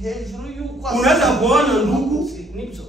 hejuru y'uko Unaweza kuona ndugu? nibyo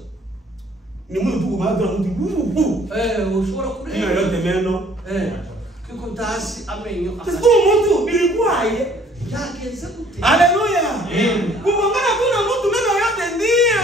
ni mtu tu kumato na mtu huu huu Eh, ushobora hiyo yote kureba meno. Eh, kikubita hasi amenyo sasa akati- huyu mtu bilikuwaje byagenze gute haleluya Amen. kuna mtu meno yote ndio.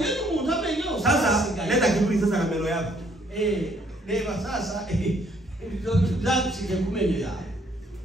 Eh, sasa leta kiburi sasa na meno yako. Eh, reba sasa eh,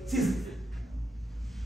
sisi.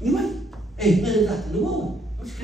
Ni mali Eh, mwene data ni wowe mushiki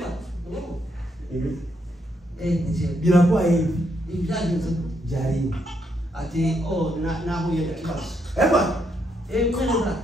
ni wowe Eh, ni jewe. binakuwa hivi. Ibi jaribu. Ati oh na na kibazo eba Eh, mwene data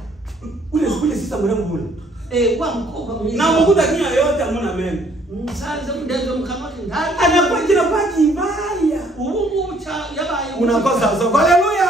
ule ule sisa mwanangu ule Eh, kwa mkoba na mkuta kinywa yote hamuna meno msanze mudeze mukanwa ke ndani. Anakuwa kinakuwa paki mbaya. Ubungu cha yabaye unakosa soko. Haleluya.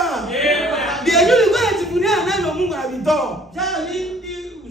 Ndio yule ilikuwa inajivunia neno Mungu anavitoa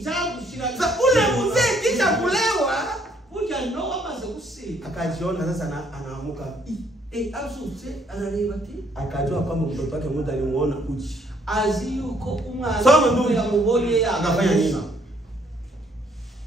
byagushira sasa ule mzee kisha kulewa. Burya ndoa maze kusi. Akajiona sasa na, anaamuka eh azutse arareba ati akajua kwamba mtoto wake mmoja alimuona uchi azi yuko umwana yamubonye nini?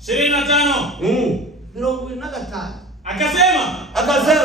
Ishirini na tano. mm. mirongo ibiri na gatanu Akasema, akasema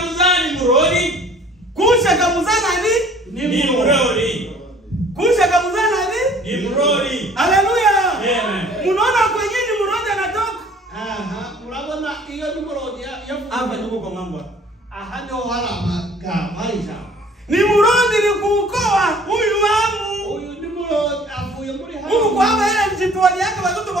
Сегодня Якова Зубова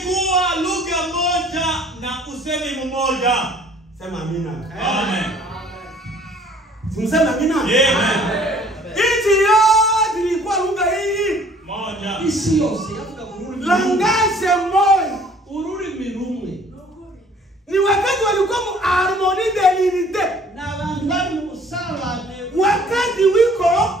wakati wiko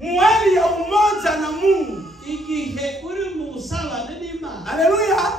mwali ya umoja na Mungu. Igihe uri mu busabane n'Imana haleluya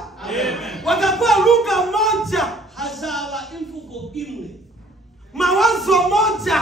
watakuwa lugha moja. Hazaba imvugo imwe. Mawazo moja.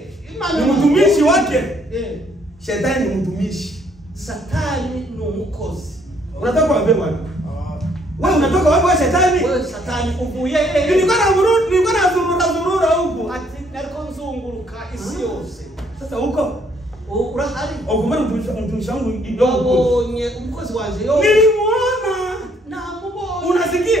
kuguruka isi hmm. yose. Sasa uko urahari. Ugumana umtumisha wangu yabonye umukozi wanje yo nilimuona namubonye. Unasikia?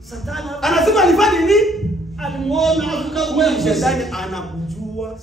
Satani anasema alifanya nini? Alimuona avuka kwa shetani anakujua.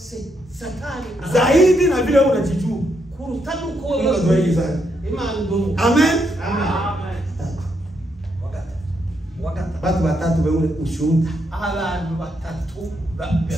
Satani zaidi na vile unajijua. Kurutana kwa wewe imani amen. Amen watu watatu weule ushuhuda. Abantu watatu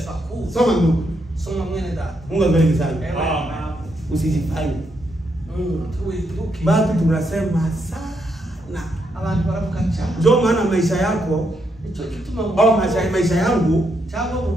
bakuu. Soma ndugu. Soma mwene dada. Mungu akubariki sana. Amen. Usijifanye. Mm, tuinuke. Batu tunasema sana. Abantu baravuka cyane. Ndio maana maisha yako au maisha, maisha yangu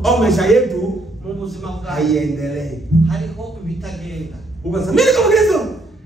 au maisha yetu Mungu buzima kwa haiendelee. hali hope vitagenda Ukasema mimi kama Kristo.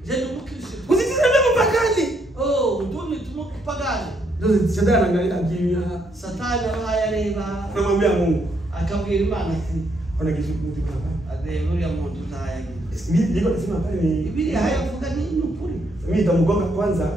Je, ni Mkristo? Usijirembe mpakani. Oh, ndio ni tumupagani. Ndio shetani anaangalia kimya. satani abaye areba Tunamwambia Mungu, akabwira imana ati ona kizungumzi hapa. ade uriya mtu ntayagira Mimi niko nasema pale ni Biblia hayavuga ni ni ukuri mimi nitamgonga kwanza,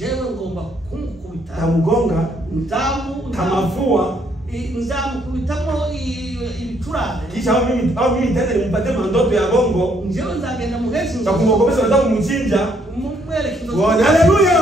jewe ngomba kumukubita nitamgonga. Ndamu kamafua i- nzamukubitamo i- ibicurane kisha au mimi au mimi tena nimpatie mandoto ya bongo. Njyewe nzagenda muhezi za kumwogopesha nataka kumchinja. mumwereke Bwana haleluya.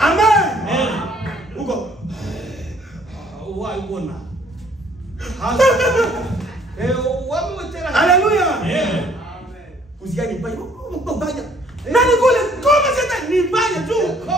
Amen. Huko wayibona wamwetera haleluya. Kusikia ni mbaya. Nani kule? Koma sasa ni mbaya tu.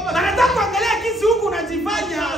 Anataka kuangalia kisi huku unajifanya.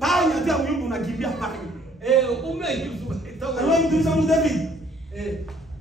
Panya pia uyumbu unakimbia panya. Wewe mtu David.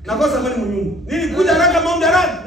Nakosa mali mnyungu. Nini kuja haraka maombi haraka?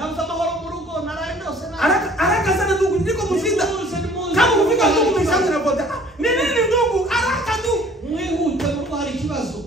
Haraka haraka sana ndugu, niko mshinda. Kama kufika ndugu umeshaanza na boda. Ni nini ndugu? Haraka tu.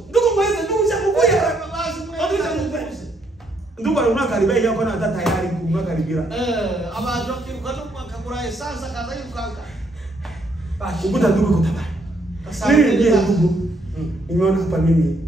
Ndugu mweze ndugu cha kukuya. Ndugu anaona karibia yako na hata tayari kununua karibira. Eh, aba joki ukato bakiruka no sasa kadai ukaka. Basi Ukuta ndugu iko Sasa Mimi ndugu. Nimeona hapa mimi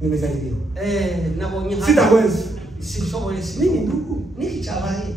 nimezaliwa. Eh, na hano. Sitaweza. Sishoboye si Mimi ndugu. niki cyabaye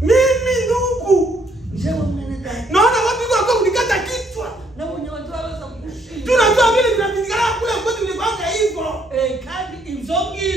Mimi ndugu. jewe mwene Naona watu kwa kunikata kichwa. nabonye abantu babaza kugushima Tunajua vile tunapigana kule kwetu ni kwanga hivyo. Eh, kadi ibyo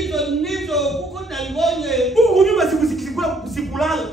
ndo nizo kuko nabibonye Mungu nyuma sikusikikula sikulala.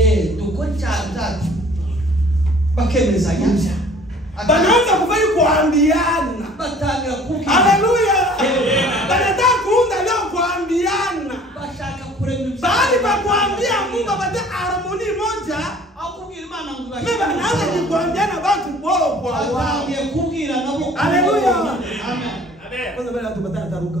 Kwanza bale watu batana taruka.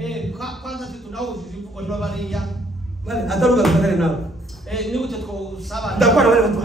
eh kwa- kwanza tunawujije imvugo niba bariya Bale ataruka tukatane nao. eh ni gute saba. Ndakuwa na wale watu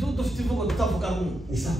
du- dufite imvugo tutavuga rumwe Ni sawa.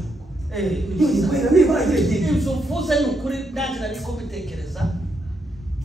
eh ni kweli. Mimi bora kile kitu. mvuze ni ukuri nanjye na niko mbitekereza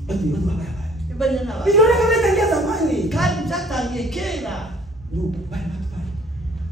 Bati ni watu bali na bali niliona kama tangia zamani. Kandi byatangiye kera ndio bali watu bali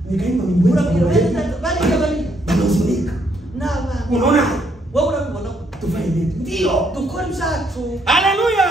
nikaimba wimbo bali bali bali wanahuzunika n'abana unaona? Wowe urabibona tufanye nini ndio. Dukora ibyacu haleluya.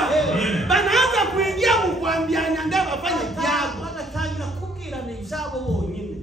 Banaanza kuingia kukwambiana ndio wafanye jambo bagatangira kubwirana ibyabo bonyine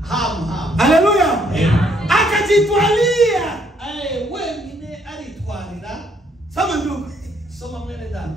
hamu hamu. Haleluya. Akajitwalia. Eh, wengine alitwalira. soma ndugu. Soma mwene dada.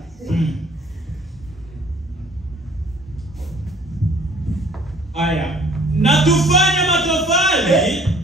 Aya. na tufanye matofali.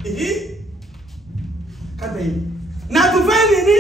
Ehe. Kata hii. Na tufanye nini?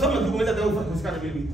Soma ndugu mmoja ndio kusikana mimi.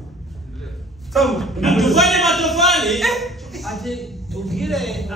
Soma. Na tufanye matofali. Ati tubwire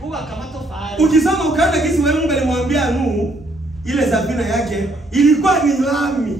kuwa kama tofali. ukisoma ukaona kisi wewe Mungu alimwambia Nuhu ile safina yake ilikuwa ni lami.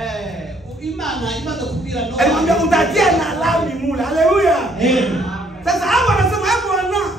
Eh, imana imana kupira Noa- alimwambia utatia na lami mule haleluya. Amen. sasa hapo anasema hebu bwana eh,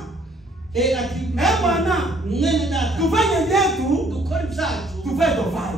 ati bwana. mwene dada tufanye vyetu dukora ibyacu tufanye tofali.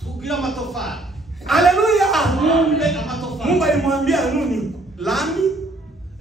Tugire amatofari haleluya! Twumve amatofari Mungu alimwambia nuni lami.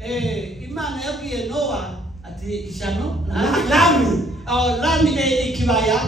Eh, imana yabwiye nowa ati ishano. Lami. aho lami eh, ikibaya.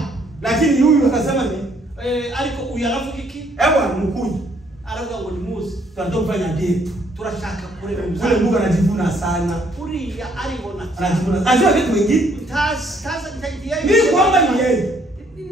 Lakini huyu akasema ni Eh, ariko uyu aravuga iki? Ewa mkuji aravuga ngo nimuzi tunataka kufanya vyetu turashaka kureba ibyacu Mungu anajivuna sana. Uriya aribona anajivuna ajua vitu vingine tazi tazi ntagiye ni kwamba ni yeye.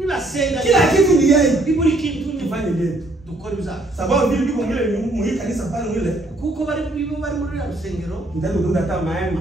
Nibasenga kila kitu ni yeye. Ni buri kintu ni tufanye vyetu dukora ibyacu sababu vile viko mule muhii kanisa pale mule. Kuko bari bibo bari muri ya rusengero ndani utakuta hata mahema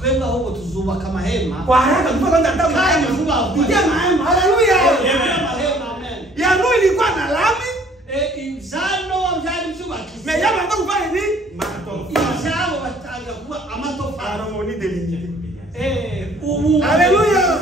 twebwe ahubwo tuzubaka amahema kwa haraka tupa kwanza hata mahema vuba. tutia mahema haleluya! Ya Nuhu ilikuwa na lami Eh, ivyano vyari vyubakize meja wanataka kufanya nini matofali ivyabo batanga kuba amatofari harmoni de l'unité haleluya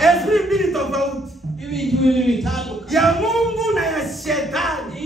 esprit mbili tofauti. Ya Mungu na ya shetani.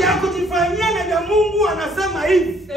Ya kujifanyia na vya Mungu anasema hivi.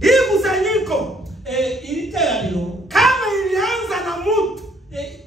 Hii kusanyiko teraniro kama ilianza na mtu eh,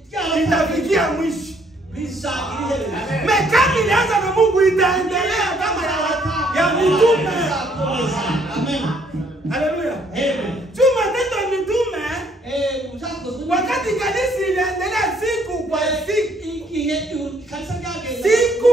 itafikia mwisho bizagira iherezo me kama ilianza na Mungu itaendelea kama ya, ya mitume. Amen haleluya. Amen chuma mitume. Eh, wakati kanisa iliendelea siku kwa siku Siku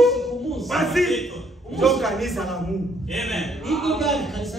siku. Ndio kanisa la Mungu. Amen. kanisa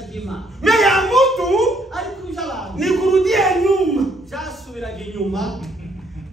me ya mtu ariko iby'abantu ni kurudia nyuma byasubiraga inyuma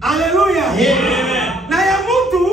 haleluya Amen. na ya mtu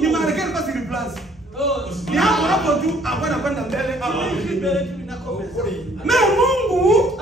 ni marekani basi ni plus. Oh, ni hapo hapo tu hapana kwenda mbele. Hapo tubinakomeza me Mungu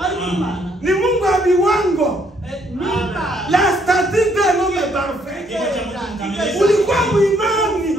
ni Mungu wa viwango. La la statute nome parfait ulikuwa muimani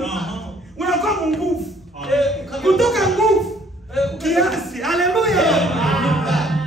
unakuwa munguvu Eh, kutoka nguvu. Eh, kiasi. Haleluya Amen.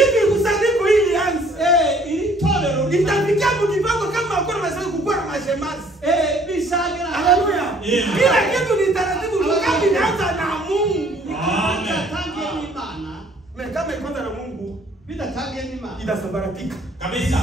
Hivi kusanyiko hili anze Eh, ri- itafikia mkipango kama hakuna masema kukuwa na mashemasi. Eh, bishagira haleluya. Amen. kila kitu ni taratibu. Kama inaanza na Mungu. Amen. ni bana kama ikonza na Mungu vitatangia ni bana itasambaratika. Kabisa.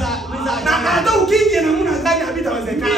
Na hata ukije na Mungu nadhani havitawezekana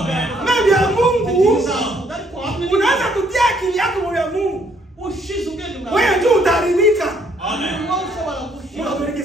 Amen. ya Mungu. Unaanza kutia akili yako vya Mungu. Ushize wewe tu utaharibika Ushobora Mungu akubariki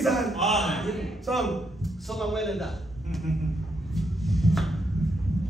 soma soma mwene da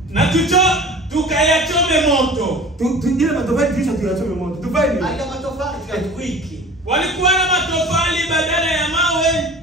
Na tucho tukayachome moto. Tu- tu- matofali kisha tuyachome moto. Tufanye nini? Walikuwa na matofali badala ya mawe.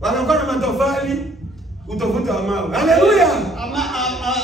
wanakuwa na matofali utofauti wa mawe. Haleluya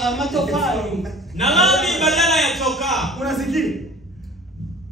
amatofari Na lami badala ya chokaa. unasikia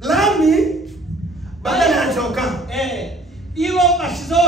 lami badala ya chokaa Eh, iyo bashizeho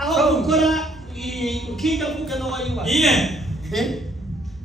aho gukora ukiga kuga no wayuba Ine. Eh?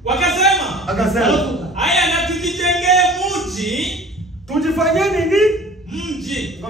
Wakasema, akasema haya na tujijengee mji, tujifanye nini? Mji.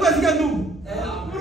Unasikia ndugu.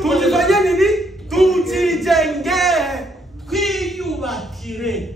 Tujifanye nini? Tujijengee twiyubakire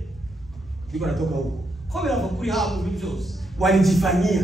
ndiko natoka huko. Ko birava kuri habo byose walijifanyia.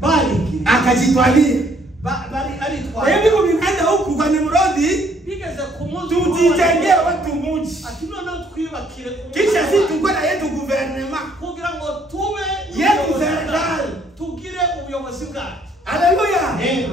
Bali akajitwalia bari aritwara ndiko vinaenda huku kwa Nimrodi bigeze ku munsi tujijengee watu muji. Ati noneho twiyubakire twiyubakire kisha sisi tukwe na yetu guvernema. Kugira ngo tube Yetu serikali. tugire ubuyobozi bwacu. Haleluya Amen.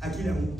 akili ya mungu.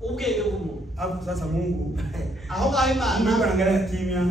Ubwenge bw'umuntu hapo sasa mungu. Aho ngaho mungu imana anaangalia kimya.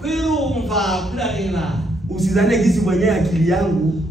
Kwirumva kurareba usizane gisi mwenyewe akili yangu.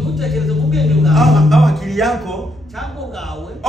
Ntutekereze ku bwenge bwawe au akili yako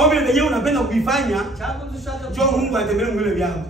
vile venyewe unapenda kuifanya. Njoo mungu atembele mwile vyako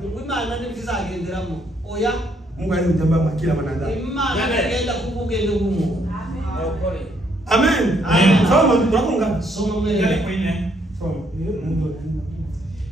oya. Mungu awezi kutembea mwa kila mwanadamu. Imana Amen. soma tunafunga soma kwine. soma.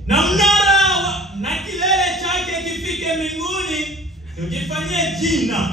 Na mnara na kilele chake kifike mbinguni tujifanyie jina.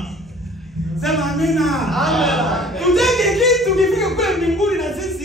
Sema amina. Amen. tujenge kitu kifike kule mbinguni na sisi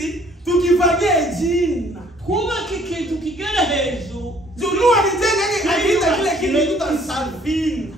tukifanyie jina. Kubaka ikintu kigera hejuru. Junua ni akiita kile kitu kita salvina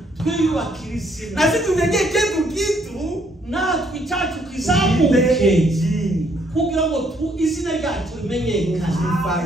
na sisi tunenge kitu. Kitu natwe icyacu kizamuke jina. Kugira ngo tu izina ryacu rimenyekane.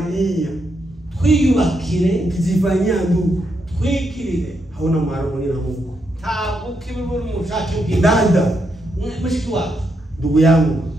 Kire twiyubakire. Ukijifanyia ndugu. Twigirire hauna maharmoni na mungu. Ntabwo ukibibura umushake ubwira dada. Mushiki wacu. Ndugu yangu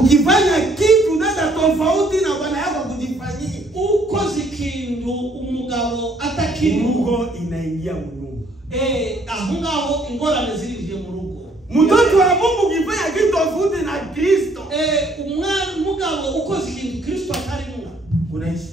ukifanya kitu dada tofauti na bwana yako kujifanyia. Ukoze ikintu umugabo atakiri urugo inaingia munyumba Eh, aho ngaho ingorane zirinjiye mu rugo mtoto wa mungu ukifanya kitu tofauti na kristo. Eh, umwana umugabo ukoze ikintu kristo atarimwa unaishi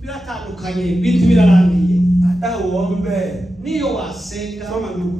biratandukanye bintu birarangiye. Hata uombe. Niyo wasenga. Soma ndugu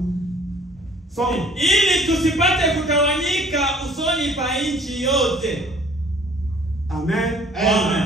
soma. Ili tusipate kutawanyika usoni pa nchi yote. Amen. Amen.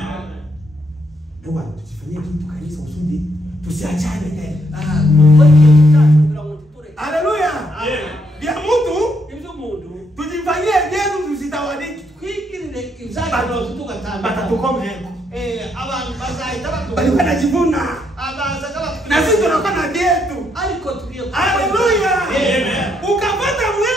Ndio bwana tusifanyie kitu kanisa usudi. Tusiachane. Ah,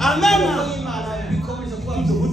Amen. bikomeje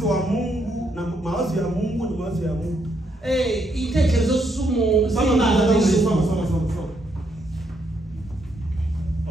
wa Mungu na mawazo ya Mungu ni mawazo ya Mungu. Eh, intekerezo z'umu- z'imana soma n'iz'umuntu. soma soma soma soma.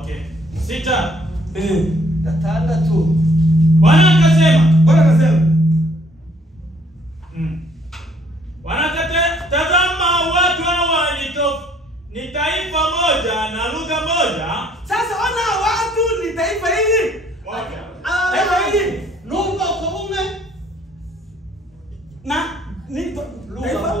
Okay. Sita. Eh. Gatandatu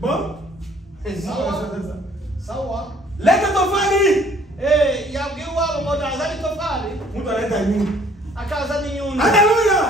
zizahaba Bo? sawa sawa leta tofali eh ya yabwiye iwabo ngo azali tofali. mtu analeta nyundo. Akaza ni inyundo haleluya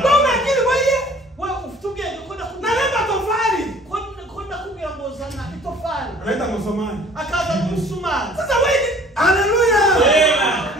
mbona akili wewe wewe ufite ubwenge kuna ndakubwira naleta tofali ko- ko ndakubwira ngo zana itofari analeta msumari. akazana umusumari sasa wewe haleluya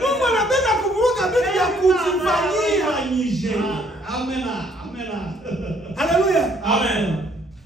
Mungu anapenda kuvuruga vitu vya kujifanyia amena amena haleluya Amen.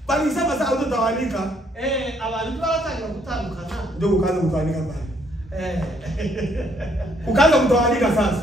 Balisema sasa utatawanika eh abantu baratangira gutandukana ndio ukaanza kutawanika pale. Eh. Ukaanza kutawanika sasa.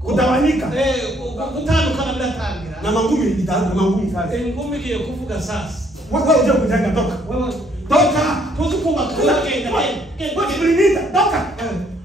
Kutawanika eh kutandukana bila tangira. Na mangumi itaanza mangumi sasa. Eh ngumi ile kuvuga sasa. Wewe uje kujenga toka. Wewe toka! Tuzi kubaka kenda wewe kilinita toka!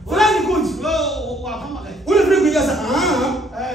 Fulani kunji. Wewe wahamagaye ule free kuingia sasa. Ah.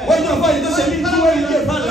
Wewe ndio ndio shemini tu wewe ingie pale.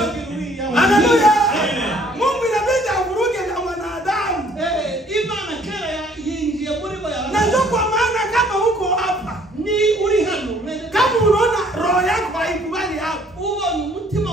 Haleluya Mungu inabidi avuruge na wanadamu Eh, imana kera ya- yinjiye muri bo na ndio kwa maana kama uko hapa ni uri hano meze- kama unaona roho yako haikubali hapa ubonye umutima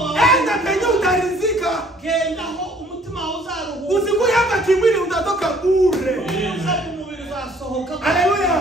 wawe enda penye utarizika genda aho umutima wawe uzaruhuka. Usikuye hapa kimwili utatoka bure. Uza mu uzasohoka haleluya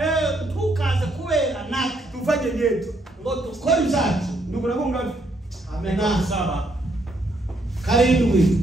Eh, ntukaze kubera naka tufanye yetu ngo dukore ibyacu ndugu nako ngapi? Amena Saba. karindwi.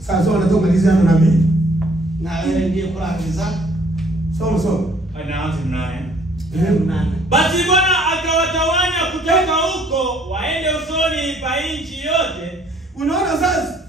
Sasa wanatoka malizana na mimi. Na wewe ndiye kurangiza soma soma. Anaanza nane. Basi Bwana akawatawanya kutoka huko waende usoni pa nchi yote. Unaona sasa?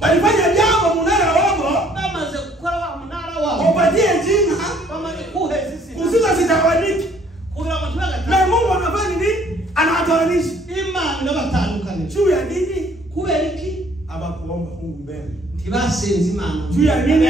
Walifanya jambo munara wabo bamaze gukora wa munara wabo wapatie jina. Bamaze kuhe sisi. Kusika sitawaniki kugira ngo na Mungu anafanya nini? Anawatoanisha imana irabatandukanije juu ya nini? Kubera iki abakuomba Mungu mbele. Ntibasenze imana juu ya nini?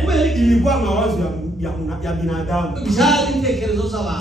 Kubera iki ilikuwa mawazo ya, ya, ya binadamu.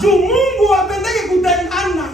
Juu Mungu apendeke kutengana.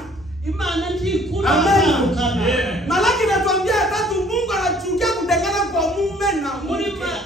Malaki natuambia tatu Mungu anachukia kutengana kwa mume na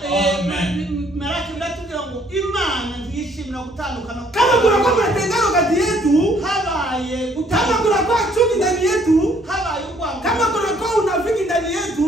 eh, kama kunakuwa matengano kati yetu kama kuna kunakuwa chuki ndani yetu kama kunakuwa unafiki ndani yetu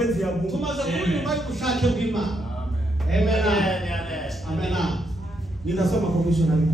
mapenzi ya Mungu. Tumaze kuimba kushake mwima. Amen. Amen. Amen. Nitasoma kwa mwisho na mimi.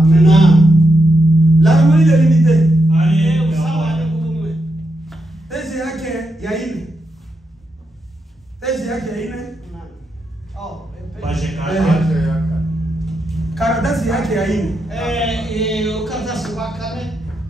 Amen. La mwili limite. Aliye usawa hata kumwe. Tezi yake ya nne. Tezi yake ya nne. Oh, karatasi yake ya nne. Eh, eh ukaza karatasi wakane.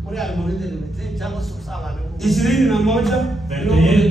Mwili alimwende limite. Chango sawa. 21 Verdeer.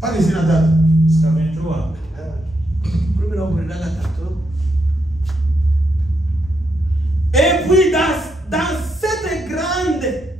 Fate si natata. Scaventrua. Prima non prendiamo la tato. E puis dans, dans cette grande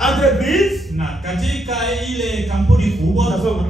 entreprise, na katika ile kampuni kubwa nasoma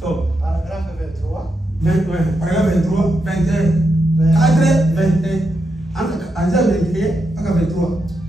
so Paragrafo 23 paragraphe 23 21 23. 23. aka 21 aka 23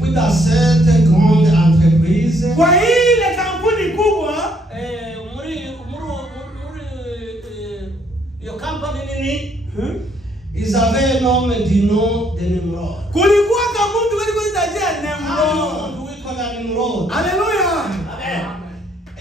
Et puis dans cette grande entreprise, Kwa ile kampuni kubwa eh, muri muri muri eh, nini? Hmm, ils avaient un homme du nom de Nimrod. kulikuwa wali kuitajia Nimrod? Nimrod. Haleluya.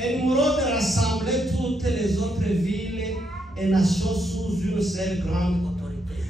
Et Nimrod rassemblait toutes les autres villes et nations sous une seule grande.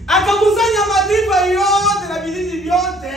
Akakusanya mataifa yote na vijiji vyote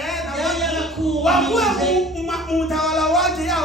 wakuwe utawala wake ya.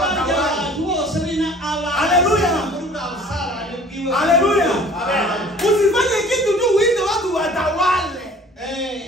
Usifanye kitu tu uite watu watawale. Eh,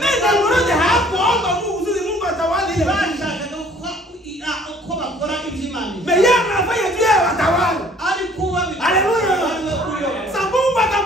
Nenda mrudi hapo omba Mungu atawale ile. ntibashakaga ko- i- a-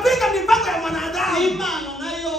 Atapinga mipaka ya mwanadamu. Imani nayo.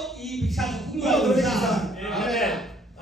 Amen.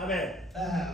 Amen. Eh,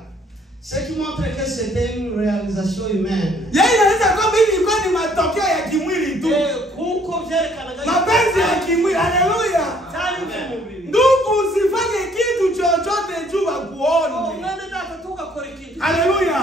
Ce qui montre que c'était une réalisation humaine. Yeye inaweza kwamba hivi ilikuwa ni matokeo ya kimwili tu. Huko kuko byerekanaga Mapenzi ya kimwili. Haleluya. Ndugu usifanye kitu chochote juu Oh, wakuone. ikintu Haleluya.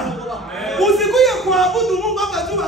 Usikuye kuabudu Mungu hapa juu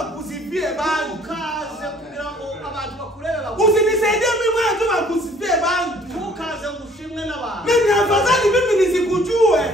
wakusifie bantu. Ntukaze kugira ngo abantu bakurebe bagu- Usinisaidie mimi mwana tu wakusifie bantu. Ntukaze ngo ushimwe n'abantu. Mimi afadhali mimi nisikujue. Eh,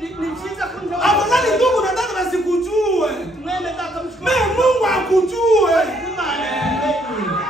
ni- ni byiza ko njya- Afadhali ndugu nataka nasikujue. mwene data mshukuru. Mimi Mungu akujue. Imana ikurebe.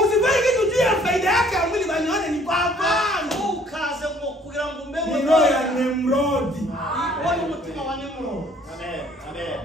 Usifanye kitu juu ya faida yake ya mwili banione ni kwa hapana. Ntukaze ngo kugira ngo umbeho Ni roho ya Nimrodi. Uwo ni umutima wa Nimrod. Amen. Amen.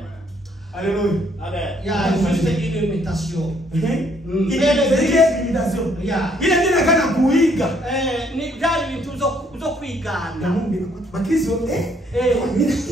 Haleluya. Amen. Ya, juste une imitation. Mm. Ile imitation. Ya. Ile ndio kana kuiga. Eh, ni byari ibintu zo zo kwigana. Na Mungu inakuwa bakristo eh. Eh,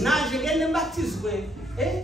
naje gende mbatizwe. Eh,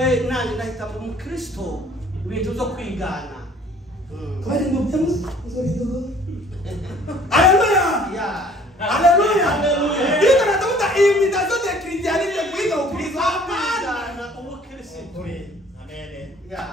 eh, naje nahita mu Kristo. Ibintu zo kwigana. Mm. Haleluya. Ya. Haleluya. Haleluya. Ndio tunatafuta imitation de Christianite kuiga Ukristo. Hapana. Kwigana ubukristo. Amen. Ya.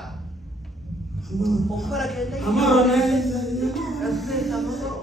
Ukora gende. Amaro anaweza. Amaro.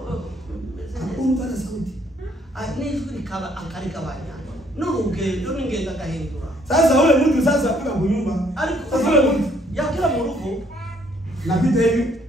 N'urugendo n'ingendo agahindura Sasa ule mtu sasa afika kunyumba. ariko ule mtu yagera mu rugo napita hivi.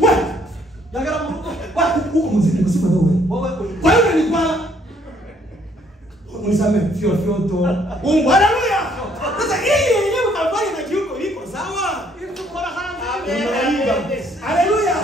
Wewe yagera mu rugo Wa- huko mzini kusema wewe. wowe Kwa hiyo nilikuwa unisamehe fio fio to. Mungu haleluya. Sasa hii yenyewe unafanya na kiuko iko sawa. ibyo ukora hanze Haleluya.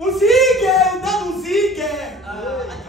Usiige, ndani usiige.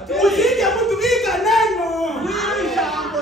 Usiige mtu neno. ijambo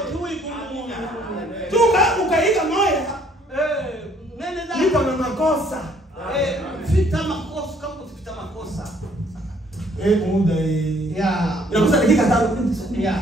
Tuka ukaiga moya. Niko na makosa. Eh, Eh, muda. Inakosa dakika tano. ya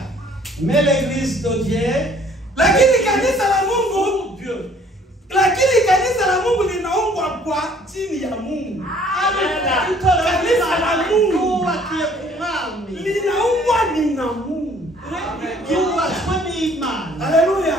mais l'église Lakini kanisa la Mungu, lakini kanisa la Mungu linaungwa kwa chini ya Mungu. Kanisa la Mungu linaungwa ni na Mungu. Haleluya.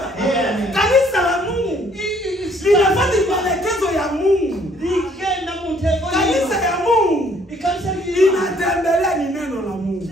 Kanisa la Mungu linafuata maelekezo ya Mungu. Kanisa ya Mungu inatembelea ni neno la Mungu.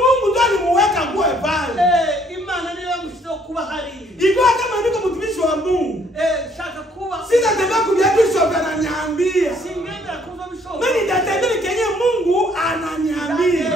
Mungu ndo alimuweka kuwe pale. Eh, imana niyo yamushyizeho kuba hariya Ikiwa kama niko mtumishi wa Mungu, Eh, shaka kuba sitatembea kubia bishop ananiambia. singenda kuva bishoboka Mimi nitatembea kenye Mungu ananiambia.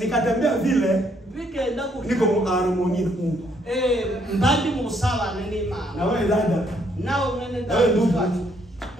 Nikatembea vile niko mu na Mungu. Eh, mbandi mu busabane Na n'imana wewe dada, nawe mwene Nawe ndugu.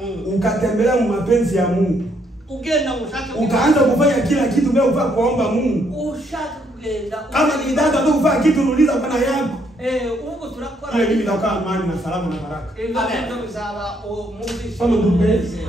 Mm. ukatembelea mu mapenzi ya Mungu. Ugenda mushake Ukaanza kufanya kila kitu bila kufaa kuomba Mungu. ushaka kugenda Kama ni dada ndio kufanya kitu uliza bwana yako. Eh, ubwo turakora Ile mimi nitakaa amani na salama na baraka. ibyo ngibyo bizaba uwo mwumvishe Kama ndugu. umunezero.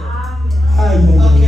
Aïe, aïe, aïe. Ok.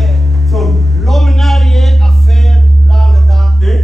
Soma. L'homme n'a rien à faire là-dedans. Eh?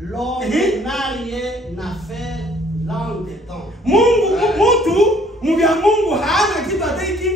L'homme Eh? n'a rien à faire là-dedans. Mungu mu- mutu mvya Mungu hana kitu hata hiki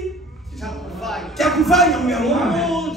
Chakufanya. cha kufanya mvya Mungu.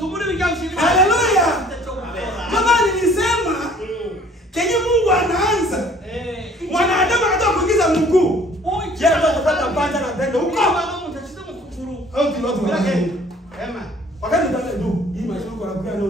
Haleluya. Kama nilisema kenye Mungu anaanza mwanadamu anataka kuingiza mguu. yeye anataka kupata panja na tendo huko? Au Mungu. Wakati ndani ndugu, hii maisha yako yanakuwa leo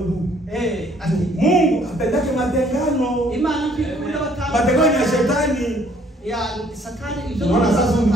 eh Mungu apendake matengano. Imana kwikunda Matengano ya shetani. ya satani Unaona sasa huyu?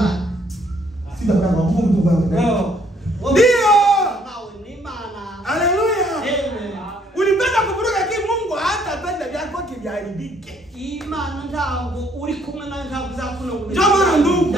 Kwa Mungu. Ndio. Ndio. Haleluya. Amen. Ulipenda kuvuruga ki Mungu hatapenda vyako kiviharibike. Imana ntabwo uri kumwe na ntabwo uzakunda Ndio maana ndugu.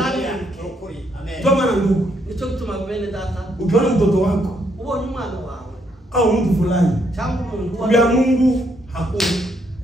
Ndio maana ndugu, Nicho kituma bene data ukiona mtoto wako ubonye umwana wawe au mtu fulani cyangwa Mungu vya Mungu hakuna,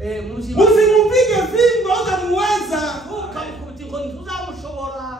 eh muzima usimpige fimbo utamuweza. ukamukubita ngo ntuzamushobora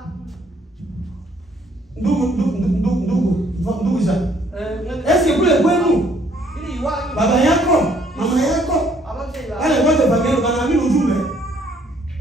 Ndugu, ndugu, ndugu, ndugu, ndugu sana. eh mwene- Eske kule kwenu ili iwanyu baba yako mama yako ababyeyi bawe wale wote familia wanaamini ujumbe?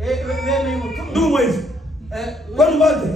eh be- bemeye ubutumwa Ndugu mwezi eh kwenu wote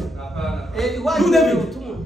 eh iwanyu Ndugu bemeye David. ubutumwa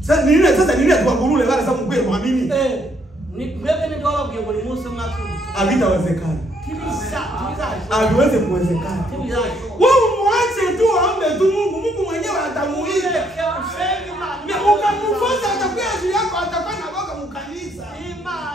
sasa ni nini sasa ni nini tuwagurule wale sasa mkweli muamini? eh ni mwebwe ndio wababwiye ngo ni munsi mwaka Havitawezekana, tibisa kuwezekana. Wewe mwache tu aombe tu Mungu, Mungu mwenyewe atamuita. Ukamfuata atakuwa juu yako, atakuwa na boga mkanisa.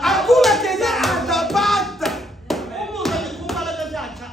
Hakuna kenye atapata.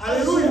Haleluya.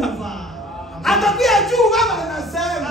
Atakuwa juu baba anasema.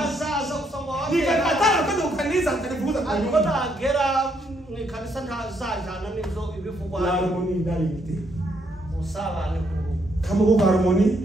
Nikakataa kwenda ukanisa atanifukuza kwa kanisa ntazajana n'ibyo ibivugwa Na harmoni ndani yote. usabane ku Kama huko harmoni,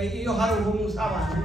hiyo iyo hari ubumwe usabane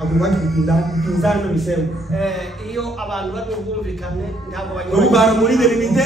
akubaki kupindana, kupinzana na misemo. Eh, iyo abantu bwumvikane ntabwo Uko banyuranye harmoni de limite,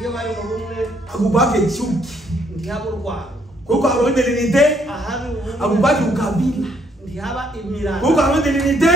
iyo bari mu bumwe akubaki chuki. ntihaba urwango. Uko harmoni de limite, ahari akubaki ukabila. ntihaba imirano Uko harmoni de limite,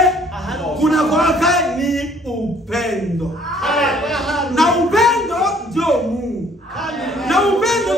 kuna kwaka ni upendo. na upendo ndio Mungu, na upendo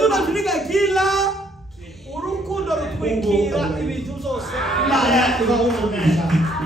ndio unafunika kila urukundo rutwikira ibintu byose imana ibahumugisha Uruwera,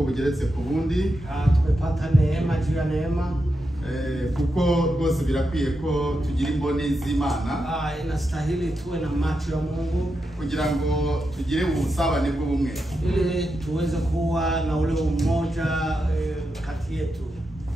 ubuntu bugeretse ku bundi. Ah, tumepata neema juu ya neema. Eh, kuko rwose birakwiye ko tugira imboni z'imana. Ah, inastahili tuwe na macho ya Mungu. Kugira ngo tugire ubusabane bw'ubumwe. Ili tuweze kuwa na ule umoja eh, kati yetu.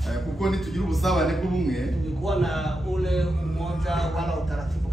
kuko kuko nitugira ubusabane bw'ubumwe. Tukikuwa na ule umoja wala utaratibu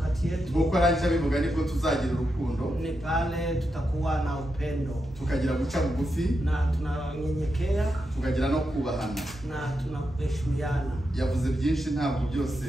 nk'uko arangije abivuga ni bwo tuzagira urukundo. Ni pale tutakuwa na upendo. Tukagira guca bugufi. Na tunanyenyekea. Tukagira no kubahana. Na tunaheshimiana. yavuze byinshi ntabwo byose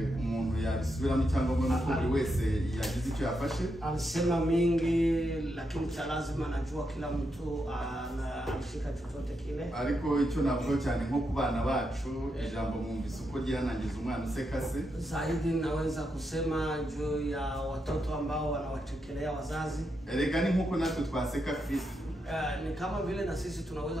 umuntu yabisubiramo cyangwa ngo nuko buri wese yagize icyo yafashe Alisema mingi, lakini cha lazima najua kila mtu anashika chochote kile. ariko icyo navuga cyane nko ku bana bacu ijambo mwumvise uko ryanangiza umwana useka se Zaidi naweza kusema juu ya watoto ambao wanawachekelea wazazi. erega ni nk'uko natwe twaseka kristo Uh, ni kama vile na sisi tunaweza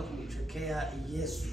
kumchekea Yesu,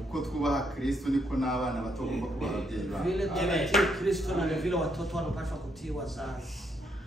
uko twubaha kristo niko n'abana bato bagomba kubaha ababyeyi babo vile tunatii Kristo na vile watoto wanapaswa kutii wazazi.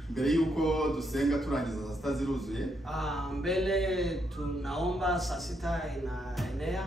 mbere y'uko dusenga turangiza saa sita ziruzuye Uh, mbele tunaomba saa sita inaenea.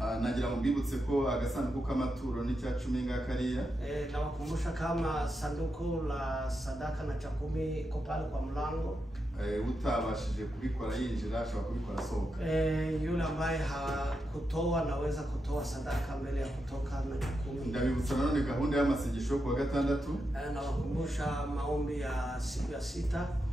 Ah, nagira ngo mbibutse ko agasanduku k'amaturo n'icya cumi ngakariya E, nawakumbusha kama sanduku la sadaka na cha kumi iko pale kwa mlango. eh, utabashije kubikora yinjira ashobora kubikora asohoka E, yule ambaye hakutoa naweza kutoa sadaka mbele ya kutoka na cha kumi. ndabibutsa nanone gahunda y'amasengesho yo kuwa gatandatu Eh, nawakumbusha maombi ya siku ya sita Eh,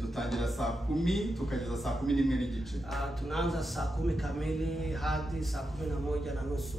dutangira saa kumi tukageza saa kumi n'imwe n'igice Uh, tunaanza saa kumi kamili hadi saa kumi na moja na nusu.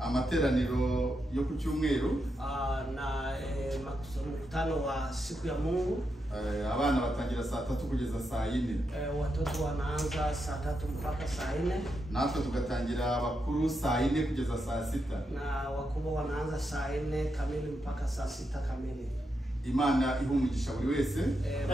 Amateraniro yo ku cyumweru. Uh, na eh, mkutano wa siku ya Mungu. Eh, abana batangira saa tatu kugeza saa yine eh, watoto wanaanza saa tatu mpaka saa yine natwe tugatangira abakuru saa yine kugeza saa sita. Na wakubwa wanaanza saa yine kamili mpaka saa sita kamili. Imana iha umugisha buri wese. Eh,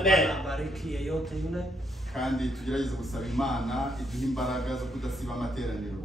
kandi tugerageze gusaba imana iduhe imbaraga zo kudasiba amateraniro.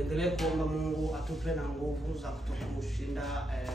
Endelee kuomba Mungu atupe na nguvu za kutokushinda eh,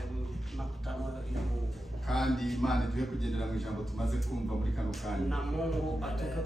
makutano ya Mungu. Kandi imana iduhe kugendera mu ijambo tumaze kumva muri kano kanya. Na Mungu atupe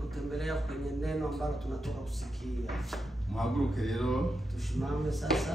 kutembelea kwenye neno ambalo tunatoka kusikia. muhaguruke rero. Tushimame sasa.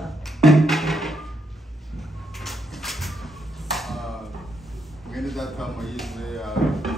Mwene data moyize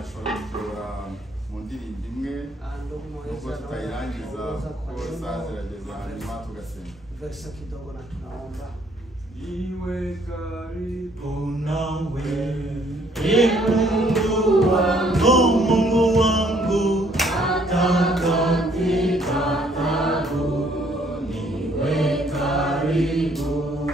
ashobora kutuyobora mu ndirimbo imwe. Ah, Nubwo tutayirangiza kuko kwa saa zirageza hanyuma tugasenga verse kidogo na tunaomba. Iwe karibu nawe. E Mungu wangu, Mungu wangu, hata